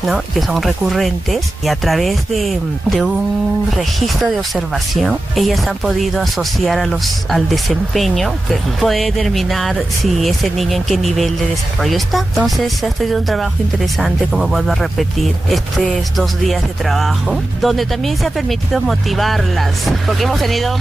¿no? Que son recurrentes y a través de, de un registro de observación, ellas han podido asociar a los, al desempeño, que puede determinar si ese niño en qué nivel de desarrollo está. Entonces ha tenido un trabajo interesante, como vuelvo a repetir, estos dos días de trabajo, donde también se ha permitido permitido motivarlas, porque hemos tenido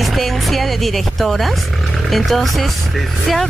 asistencia de directoras, entonces se ha,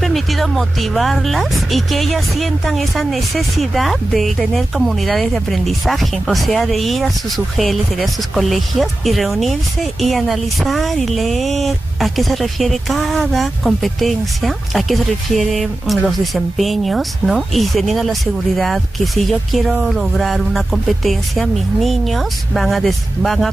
permitido motivarlas y que ellas sientan esa necesidad de tener comunidades de aprendizaje, o sea, de ir a sus UGLs, ir a sus colegios y reunirse y analizar y leer a qué se refiere cada competencia, a qué se refiere los desempeños, ¿no? Y teniendo la seguridad que si yo quiero lograr una competencia, mis niños van a, van a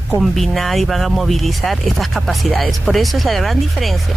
combinar y van a movilizar estas capacidades. Por eso es la gran diferencia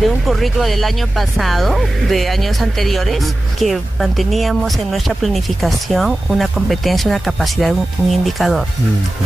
de un currículo del año pasado, de años anteriores, que manteníamos en nuestra planificación una competencia, una capacidad, un, indicador.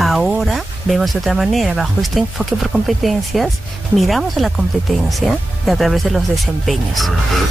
Ahora vemos de otra manera, bajo este enfoque por competencias, miramos a la competencia a través de los desempeños.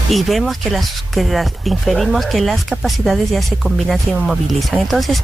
Y vemos que las, que las inferimos que las capacidades ya se combinan y se movilizan. Entonces,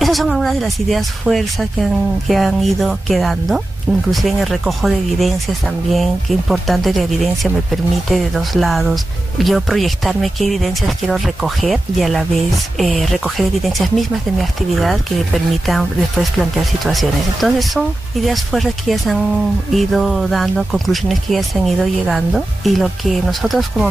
esas son algunas de las ideas fuerzas que han, que han ido quedando inclusive en el recojo de evidencias también, qué importante la evidencia me permite de dos lados yo proyectarme qué evidencias quiero recoger y a la vez eh, recoger evidencias mismas de mi actividad que me permitan después plantear situaciones. Entonces son ideas fuertes que ya se han ido dando, conclusiones que ya se han ido llegando y lo que nosotros como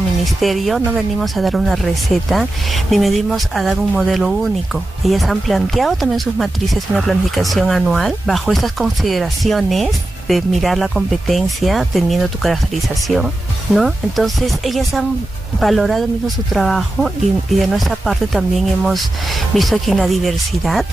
ministerio no venimos a dar una receta ni venimos a dar un modelo único. Ellas han planteado también sus matrices en la planificación anual bajo estas consideraciones de mirar la competencia teniendo tu caracterización, ¿no? Entonces ellas han valorado mismo su trabajo y, de nuestra parte también hemos visto que en la diversidad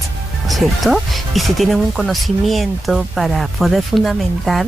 ¿cierto? Y si tienen un conocimiento para poder fundamentar,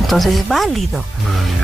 entonces es válido.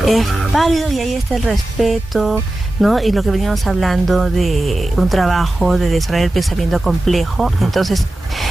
es válido y ahí está el respeto, ¿no? Y lo que veníamos hablando de un trabajo de desarrollar el pensamiento complejo. Entonces,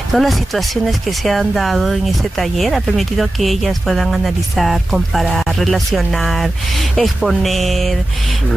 todas las situaciones que se han dado en este taller ha permitido que ellas puedan analizar, comparar, relacionar, exponer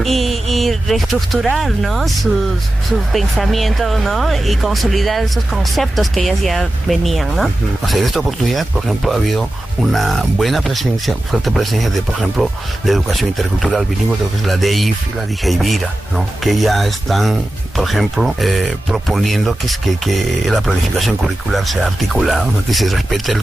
y, reestructurar, ¿no? Su, su, pensamiento, ¿no? Y consolidar esos conceptos que ellas ya venían, ¿no? O sea, en esta oportunidad, por ejemplo, ha habido una buena presencia, fuerte presencia de, por ejemplo, de educación intercultural bilingüe, de lo que es la DEIF y la DIGEIVIRA, ¿no? Que ya están, por ejemplo, eh, proponiendo que, que, que la planificación curricular sea articulada, que se respete el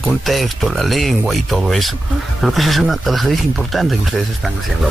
contexto, la lengua y todo eso. Creo que esa es una característica importante que ustedes están haciendo,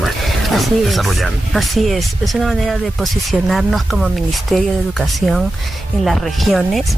Así desarrollando. Es. Así es, es una manera de posicionarnos como Ministerio de Educación en las regiones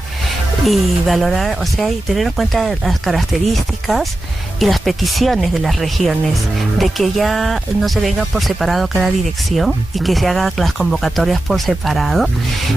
y valorar, o sea, y tener en cuenta las características y las peticiones de las regiones, de que ya no se venga por separado cada dirección y que se hagan las convocatorias por separado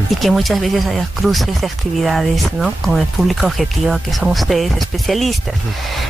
y que muchas veces haya cruces de actividades ¿no? con el público objetivo que son ustedes especialistas.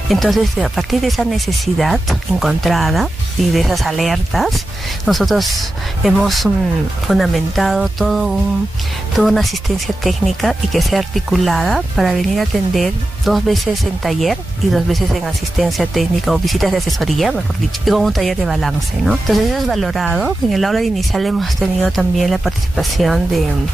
Entonces, a partir de esa necesidad encontrada y de esas alertas, nosotros hemos um, fundamentado todo un, toda una asistencia técnica y que sea articulada para venir a atender dos veces en taller y dos veces en asistencia técnica o visitas de asesoría, mejor dicho, y como un taller de balance, ¿no? Entonces eso es valorado. En el aula inicial hemos tenido también la participación de un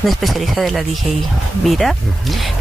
especialista de la DGI Vira,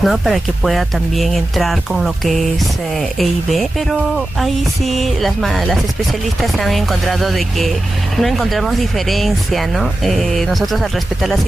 ¿no? Para que pueda también entrar con lo que es eh, EIB, pero ahí sí las, las especialistas han encontrado de que no encontramos diferencia, ¿no? Eh, nosotros al respetar las,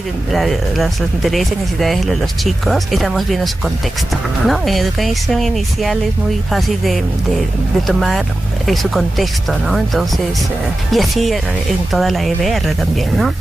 las, intereses y necesidades de los chicos, estamos viendo su contexto, ¿no? En educación inicial es muy fácil de, de, tomar eh, su contexto, ¿no? Entonces, y así en toda la EBR también, ¿no?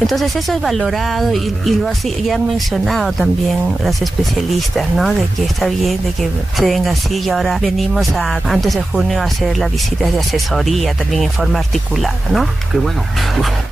Entonces eso es valorado y, y lo así, ya han mencionado también las especialistas, ¿no? De que está bien, de que se venga así y ahora venimos a, antes de junio a hacer las visitas de asesoría también en forma articulada, ¿no? Qué bueno.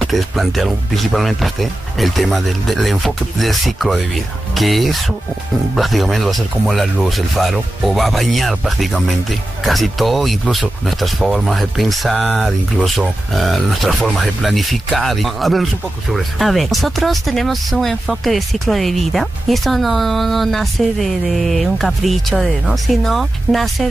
ustedes plantearon, principalmente usted, el tema del, del enfoque del ciclo de vida, que eso mm, prácticamente va a ser como la luz, el faro, o va a bañar prácticamente casi todo, incluso nuestras formas de pensar, incluso uh, nuestras formas de planificar. Háblenos un poco sobre eso. A ver, nosotros tenemos un enfoque de ciclo de vida y esto no, no nace de, de, un capricho, de, ¿no? sino nace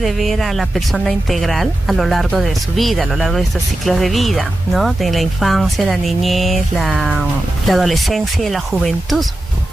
de ver a la persona integral a lo largo de su vida, a lo largo de estos ciclos de vida, ¿no? de la infancia, la niñez, la, adolescencia y la juventud.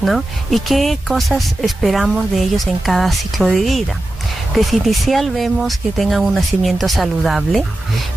¿no? Y qué cosas esperamos de ellos en cada ciclo de vida. Desde inicial vemos que tengan un nacimiento saludable,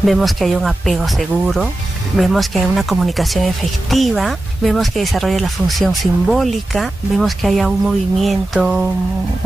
vemos que hay un apego seguro, vemos que hay una comunicación efectiva, vemos que desarrolla la función simbólica, vemos que haya un movimiento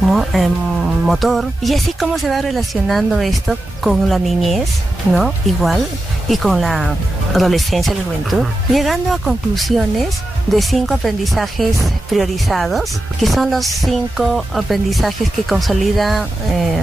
¿no? eh, motor y así como se va relacionando esto con la niñez, ¿no? Igual, y con la adolescencia la juventud, llegando a conclusiones de cinco aprendizajes priorizados, que son los cinco aprendizajes que consolida eh,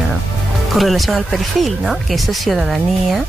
con relación al perfil, ¿no? Que eso es ciudadanía,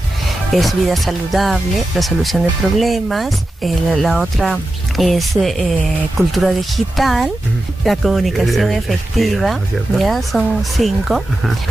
es vida saludable, resolución de problemas, eh, la, la, otra es eh, cultura digital, la comunicación Eh, efectiva, ya son cinco,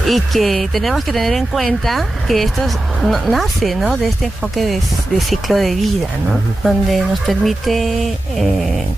y que tenemos que tener en cuenta que esto es- no- nace, ¿no? De este enfoque de, de ciclo de vida, ¿no? Donde nos permite eh,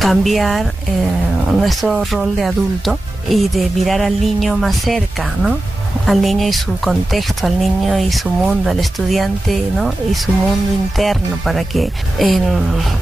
cambiar eh, nuestro rol de adulto y de mirar al niño más cerca, ¿no? Al niño y su contexto, al niño y su mundo, al estudiante, ¿no? Y su mundo interno para que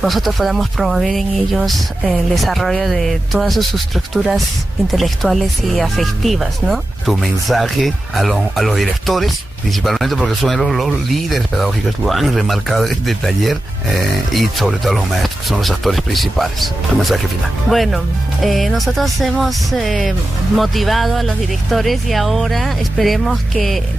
nosotros podamos promover en ellos eh, el desarrollo de todas sus estructuras intelectuales y afectivas, ¿no? Tu mensaje a, lo- a los directores, principalmente porque son los, los líderes pedagógicos, lo han remarcado en este taller, eh, y sobre todo los maestros, que son los actores principales. Tu mensaje final. Bueno, eh, nosotros hemos eh, motivado a los directores y ahora esperemos que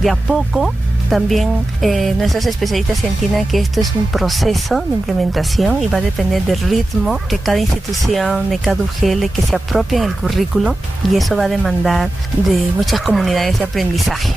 de a poco también eh, nuestros especialistas entiendan que esto es un proceso de implementación y va a depender del ritmo de cada institución, de cada UGL que se apropie en el currículo y eso va a demandar de muchas comunidades de aprendizaje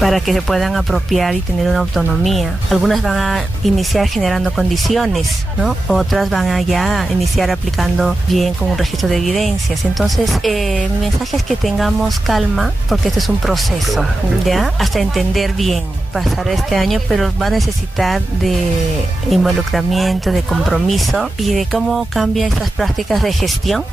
para que se puedan apropiar y tener una autonomía. Algunas van a iniciar generando condiciones, ¿no? Otras van a ya iniciar aplicando bien con un registro de evidencias. Entonces, eh, mi mensaje es que tengamos calma porque este es un proceso, ¿ya? Hasta entender bien. Pasará este año, pero va a necesitar de involucramiento, de compromiso y de cómo cambia estas prácticas de gestión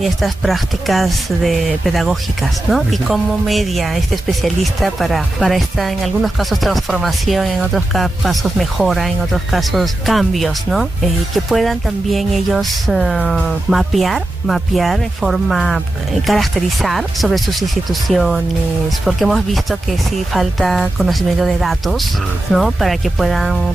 y estas prácticas de pedagógicas, ¿no? Y cómo media este especialista para, para esta, en algunos casos, transformación, en otros ca- casos mejora, en otros casos cambios, ¿no? Eh, y que puedan también ellos eh, mapear, mapear de forma, eh, caracterizar sobre sus instituciones, porque hemos visto que sí falta conocimiento de datos, ¿no? Para que puedan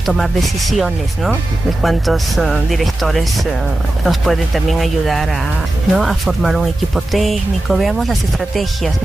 tomar decisiones, ¿no? De cuántos eh, directores eh, nos pueden también ayudar a, ¿no? A formar un equipo técnico. Veamos las estrategias.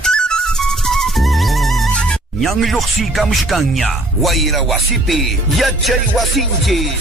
Ñan lluqsi kamushkanya, Guaira Wasipi, Yachay Wasinchis.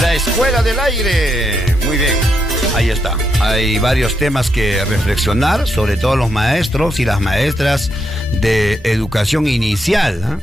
La escuela del aire. Muy bien. Ahí está. Hay varios temas que reflexionar, sobre todo los maestros y las maestras de educación inicial. ¿ah?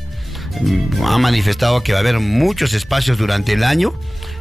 Mm, Han manifestado que va a haber muchos espacios durante el año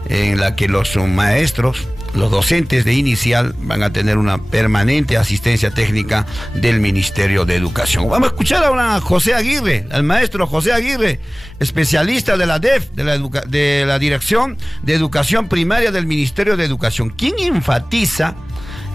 en la que los maestros, los docentes de inicial van a tener una permanente asistencia técnica del Ministerio de Educación. Vamos a escuchar ahora a José Aguirre, al maestro José Aguirre, especialista de la DEF, de la, Dirección de Educación Primaria del Ministerio de Educación, quien enfatiza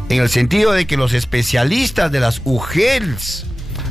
en el sentido de que los especialistas de las UGELS,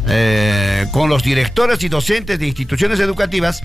eh, con los directores y docentes de instituciones educativas,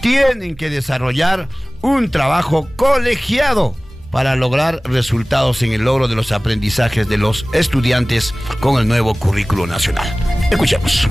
tienen que desarrollar un trabajo colegiado para lograr resultados en el logro de los aprendizajes de los estudiantes con el nuevo currículo nacional. Escuchemos.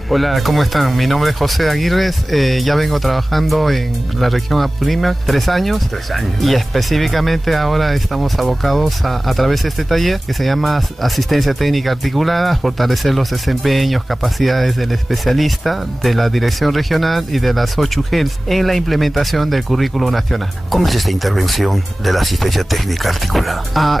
Hola, ¿cómo están? Mi nombre es José Aguirre, eh, ya vengo trabajando en la región Apurímac tres años. Tres años. Y específicamente ahora estamos abocados a, a través de este taller que se llama As- Asistencia Técnica Articulada, fortalecer los desempeños, capacidades del especialista, de la dirección regional y de las ocho UGELs en la implementación del currículo nacional. ¿Cómo es esta intervención de la asistencia técnica articulada? Ah,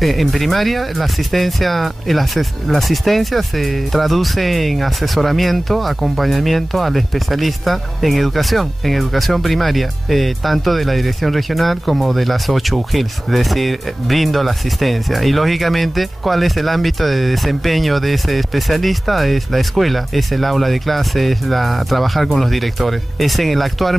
eh, en primaria, la asistencia, el ases- la asistencia se traduce en asesoramiento, acompañamiento al especialista en educación, en educación primaria, eh, tanto de la dirección regional como de las ocho UGILs, es decir, eh, brindo la asistencia. Y lógicamente, ¿cuál es el ámbito de desempeño de ese especialista? Es la escuela, es el aula de clase, es la, trabajar con los directores. Es en el actuar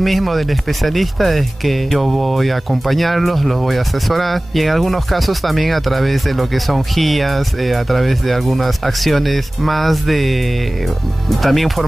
mismo del especialista es que yo voy a acompañarlos, los voy a asesorar y en algunos casos también a través de lo que son guías, eh, a través de algunas acciones más de también formativas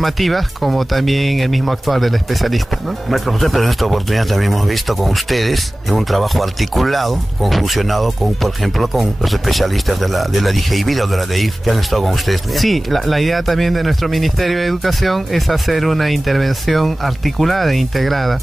como también el mismo actuar del especialista. ¿no? Maestro José, pero en esta oportunidad también hemos visto con ustedes en un trabajo articulado, conjuncionado con, por ejemplo, con los especialistas de la, de la DGIB o de la DEIF que han estado con ustedes. Sí, la, idea también de nuestro Ministerio de Educación es hacer una intervención articulada e integrada,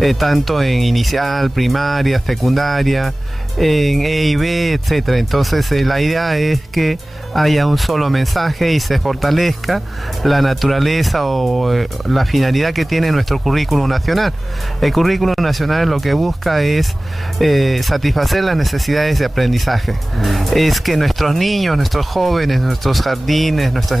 eh, tanto en inicial, primaria, secundaria, en EIB, etcétera. Entonces, eh, la idea es que haya un solo mensaje y se fortalezca la naturaleza o eh, la finalidad que tiene nuestro currículum nacional. El currículum nacional lo que busca es eh, satisfacer las necesidades de aprendizaje. Mm. Es que nuestros niños, nuestros jóvenes, nuestros jardines, nuestras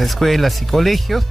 escuelas y colegios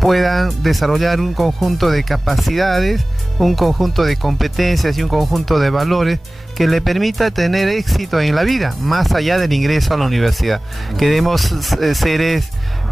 puedan desarrollar un conjunto de capacidades, un conjunto de competencias y un conjunto de valores que le permita tener éxito en la vida, más allá del ingreso a la universidad. Queremos eh, seres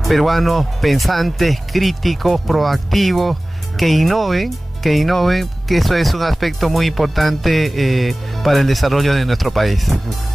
peruanos pensantes, críticos, proactivos, que innoven, que innoven, que eso es un aspecto muy importante eh, para el desarrollo de nuestro país.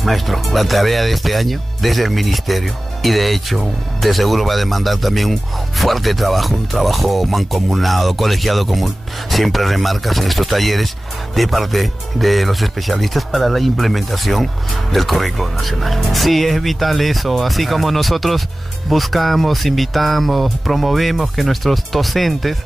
Maestro, la tarea de este año desde el Ministerio y de hecho de seguro va a demandar también un fuerte trabajo, un trabajo mancomunado, colegiado como siempre remarcas en estos talleres de parte de los especialistas para la implementación del currículo nacional. Sí, es vital eso, así como nosotros buscamos, invitamos, promovemos que nuestros docentes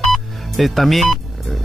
eh, también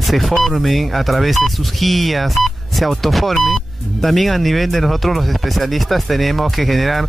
se formen a través de sus guías, se autoformen. También a nivel de nosotros los especialistas tenemos que generar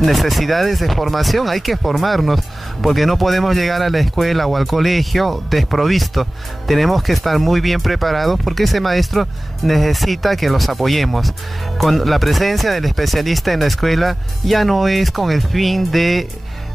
necesidades de formación, hay que formarnos, porque no podemos llegar a la escuela o al colegio desprovisto. Tenemos que estar muy bien preparados porque ese maestro necesita que los apoyemos. Con la presencia del especialista en la escuela ya no es con el fin de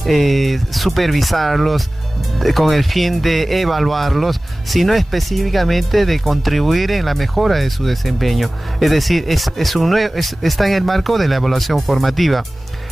eh, supervisarlos, con el fin de evaluarlos, sino específicamente de contribuir en la mejora de su desempeño. Es decir, es, un, está en el marco de la evaluación formativa.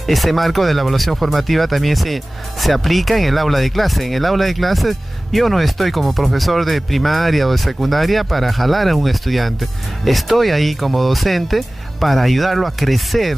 Ese marco de la evaluación formativa también se, se aplica en el aula de clase. En el aula de clases yo no estoy como profesor de primaria o de secundaria para jalar a un estudiante. Estoy ahí como docente para ayudarlo a crecer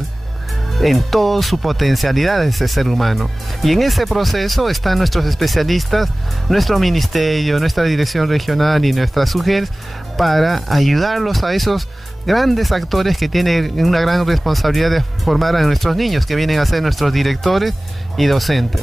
en toda su potencialidad de ese ser humano. Y en ese proceso están nuestros especialistas, nuestro ministerio, nuestra dirección regional y nuestras SUGERs para ayudarlos a esos grandes actores que tienen una gran responsabilidad de formar a nuestros niños, que vienen a ser nuestros directores y docentes.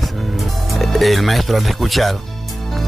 El maestro al escuchar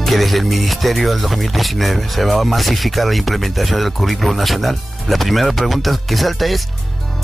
que desde el Ministerio del 2019 se va a masificar la implementación del currículo nacional, la primera pregunta que salta es,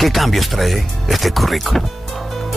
¿Qué cambios trae este currículo?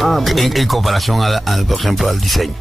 Ah, en, comparación, al, por ejemplo, al diseño.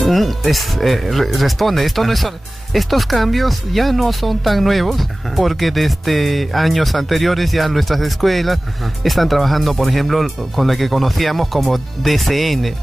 Mm, es, eh, responde, esto no es, estos cambios ya no son tan nuevos porque desde años anteriores ya nuestras escuelas están trabajando, por ejemplo, con la que conocíamos como DCN,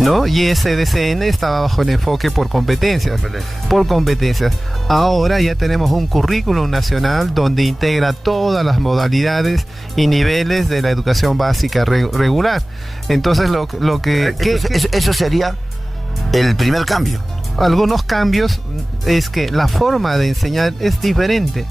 ¿no? Y ese DCN estaba bajo el enfoque por competencias, por competencias. Ahora ya tenemos un currículum nacional donde integra todas las modalidades y niveles de la educación básica regular. Entonces, lo, que... eso sería el primer cambio. Algunos cambios es que la forma de enseñar es diferente,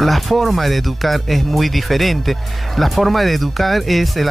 la forma de educar es muy diferente, la forma de educar es el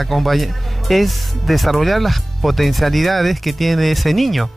es desarrollar las potencialidades que tiene ese niño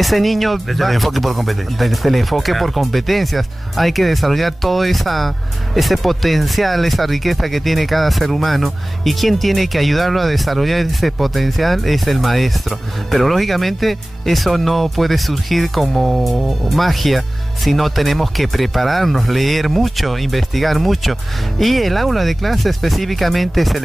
ese niño... Desde el enfoque por competencias. Desde el enfoque por competencias. Hay que desarrollar todo esa, ese potencial, esa riqueza que tiene cada ser humano. Y quien tiene que ayudarlo a desarrollar ese potencial es el maestro. Pero lógicamente eso no puede surgir como magia, sino tenemos que prepararnos, leer mucho, investigar mucho. Y el aula de clase específicamente es el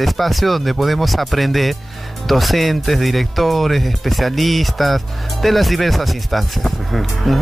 espacio donde podemos aprender docentes, directores, especialistas de las diversas instancias.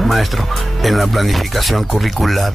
Maestro, en la planificación curricular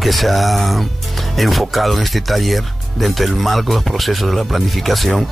que se ha enfocado en este taller, dentro del marco de los procesos de la planificación,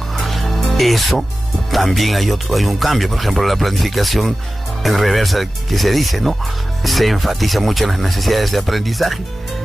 eso también hay otro, hay un cambio. Por ejemplo, la planificación en reversa que se dice, ¿no? Se enfatiza mucho en las necesidades de aprendizaje.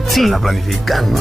Sí. Para planificar, ¿no?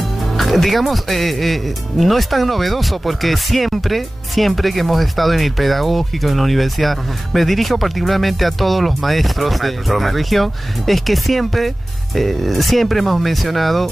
digamos, eh, eh, no es tan novedoso porque siempre, siempre que hemos estado en el pedagógico, en la universidad, me dirijo particularmente a todos los maestros de, la región, es que siempre, eh, siempre hemos mencionado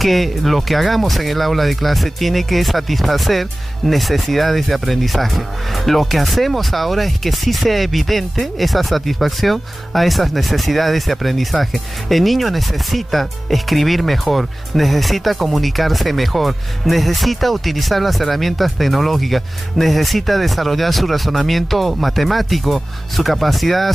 que lo que hagamos en el aula de clase tiene que satisfacer necesidades de aprendizaje. Lo que hacemos ahora es que sí sea evidente esa satisfacción a esas necesidades de aprendizaje. El niño necesita escribir mejor, necesita comunicar mejor, necesita utilizar las herramientas tecnológicas, necesita desarrollar su razonamiento matemático, su capacidad,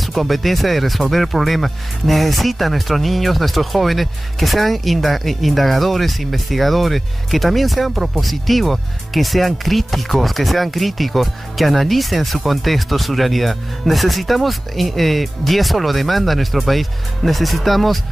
su competencia de resolver problemas. Necesita nuestros niños, nuestros jóvenes, que sean indagadores, investigadores, que también sean propositivos, que sean críticos, que sean críticos, que analicen su contexto, su realidad. Necesitamos, eh, y eso lo demanda nuestro país, necesitamos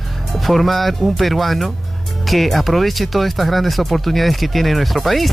formar un peruano que aproveche todas estas grandes oportunidades que tiene nuestro país.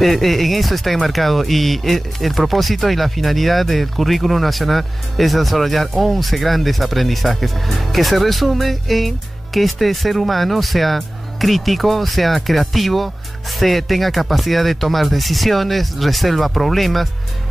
Eh, eh, en eso está enmarcado y eh, el propósito y la finalidad del currículum nacional es desarrollar 11 grandes aprendizajes que se resume en que este ser humano sea crítico, sea creativo, se tenga capacidad de tomar decisiones, resuelva problemas,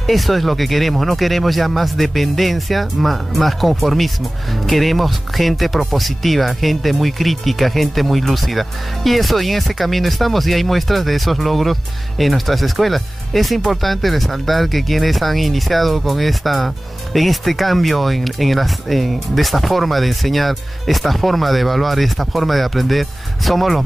eso es lo que queremos, no queremos ya más dependencia, más, conformismo. Mm. Queremos gente propositiva, gente muy crítica, gente muy lúcida. Y eso, y en ese camino estamos, y hay muestras de esos logros en nuestras escuelas. Es importante resaltar que quienes han iniciado con esta, en este cambio en, de esta forma de enseñar, esta forma de evaluar, esta forma de aprender, somos los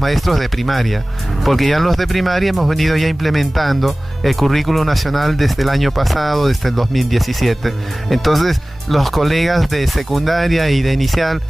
maestros de primaria, porque ya los de primaria hemos venido ya implementando el currículo nacional desde el año pasado desde el 2017. Entonces, los colegas de secundaria y de inicial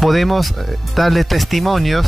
podemos eh, darle testimonios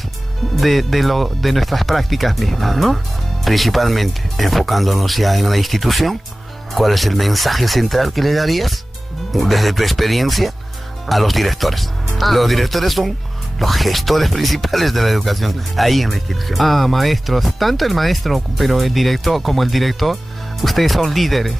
de, lo, de nuestras prácticas mismas, ¿no? Principalmente enfocándonos ya en la institución, ¿cuál es el mensaje central que le darías desde tu experiencia a los directores? Ah. Los directores son los gestores principales de la educación ahí en la institución. Ah, maestros, tanto el maestro, pero el director como el director, ustedes son líderes.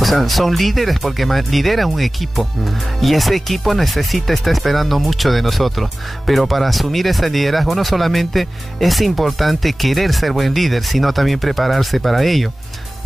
O sea, son líderes porque lidera un equipo mm. y ese equipo necesita, está esperando mucho de nosotros. Pero para asumir ese liderazgo no solamente es importante querer ser buen líder, sino también prepararse para ello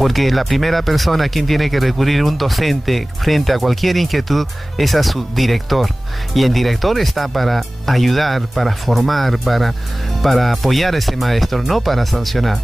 porque la primera persona a quien tiene que recurrir un docente frente a cualquier inquietud es a su director. Y el director está para ayudar, para formar, para, para apoyar a ese maestro, no para sancionar.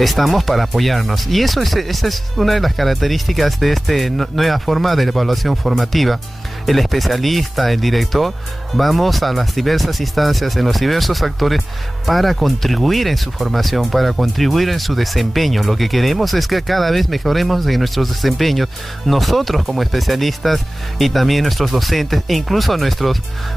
Estamos para apoyarnos. Y eso es, esa es una de las características de esta nueva forma de evaluación formativa el especialista, el director, vamos a las diversas instancias, en los diversos actores, para contribuir en su formación, para contribuir en su desempeño. Lo que queremos es que cada vez mejoremos en nuestros desempeños, nosotros como especialistas y también nuestros docentes e incluso nuestros,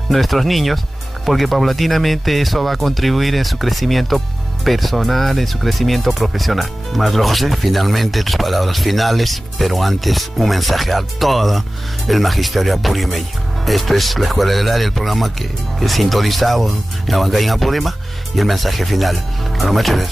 nuestros niños, porque paulatinamente eso va a contribuir en su crecimiento personal, en su crecimiento profesional. Maestro José, finalmente tus palabras finales, pero antes un mensaje a todo el magisterio apurimeño. Esto es la Escuela del Área, el programa que, que sintonizado en Abancay en Apurima, y el mensaje final. A los maestros de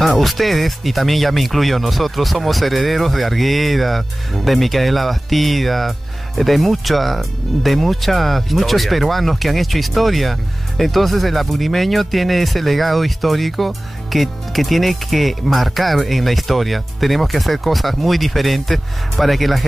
Ah, ustedes, y también ya me incluyo nosotros, somos herederos de Argueda, de Micaela Bastida, de mucha, de muchas, muchos peruanos que han hecho historia. Entonces el apurimeño tiene ese legado histórico que, tiene que marcar en la historia. Tenemos que hacer cosas muy diferentes para que las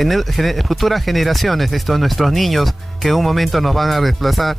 futuras generaciones, estos nuestros niños que en un momento nos van a desplazar,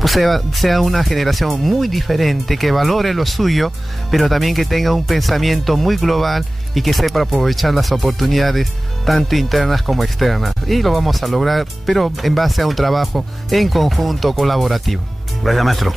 pues sea, sea una generación muy diferente, que valore lo suyo, pero también que tenga un pensamiento muy global y que sepa aprovechar las oportunidades tanto internas como externas. Y lo vamos a lograr, pero en base a un trabajo en conjunto colaborativo. Gracias, maestro.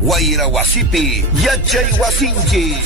Guaira Yachay Wasinchis,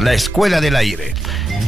la escuela del aire.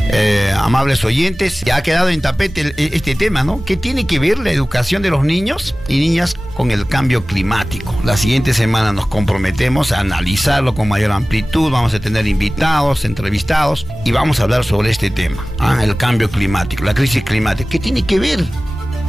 Eh, amables oyentes, ya ha quedado en tapete este tema, ¿no? ¿Qué tiene que ver la educación de los niños y niñas con el cambio climático? La siguiente semana nos comprometemos a analizarlo con mayor amplitud, vamos a tener invitados, entrevistados y vamos a hablar sobre este tema, ¿ah? el cambio climático, la crisis climática. ¿Qué tiene que ver?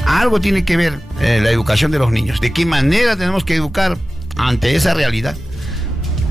Algo tiene que ver eh, la educación de los niños. ¿De qué manera tenemos que educar ante esa realidad?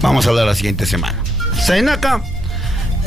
Vamos a hablar la siguiente semana. Sainaka,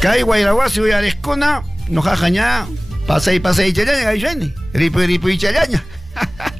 Kai Guairaguasi y Arescona, no jajaña, pasei pasei chalaña, gaishani, ripu ripu y chalaña.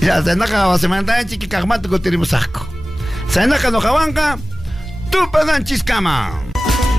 Ya, Sainaka va a semana chiqui cagmato que tenemos asco. Sainaka no jabanca, tu chiscama.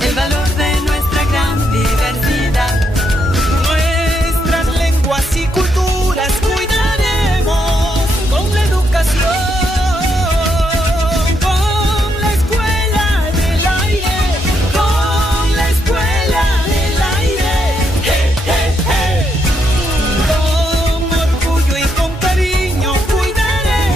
El valor de nuestra gran diversidad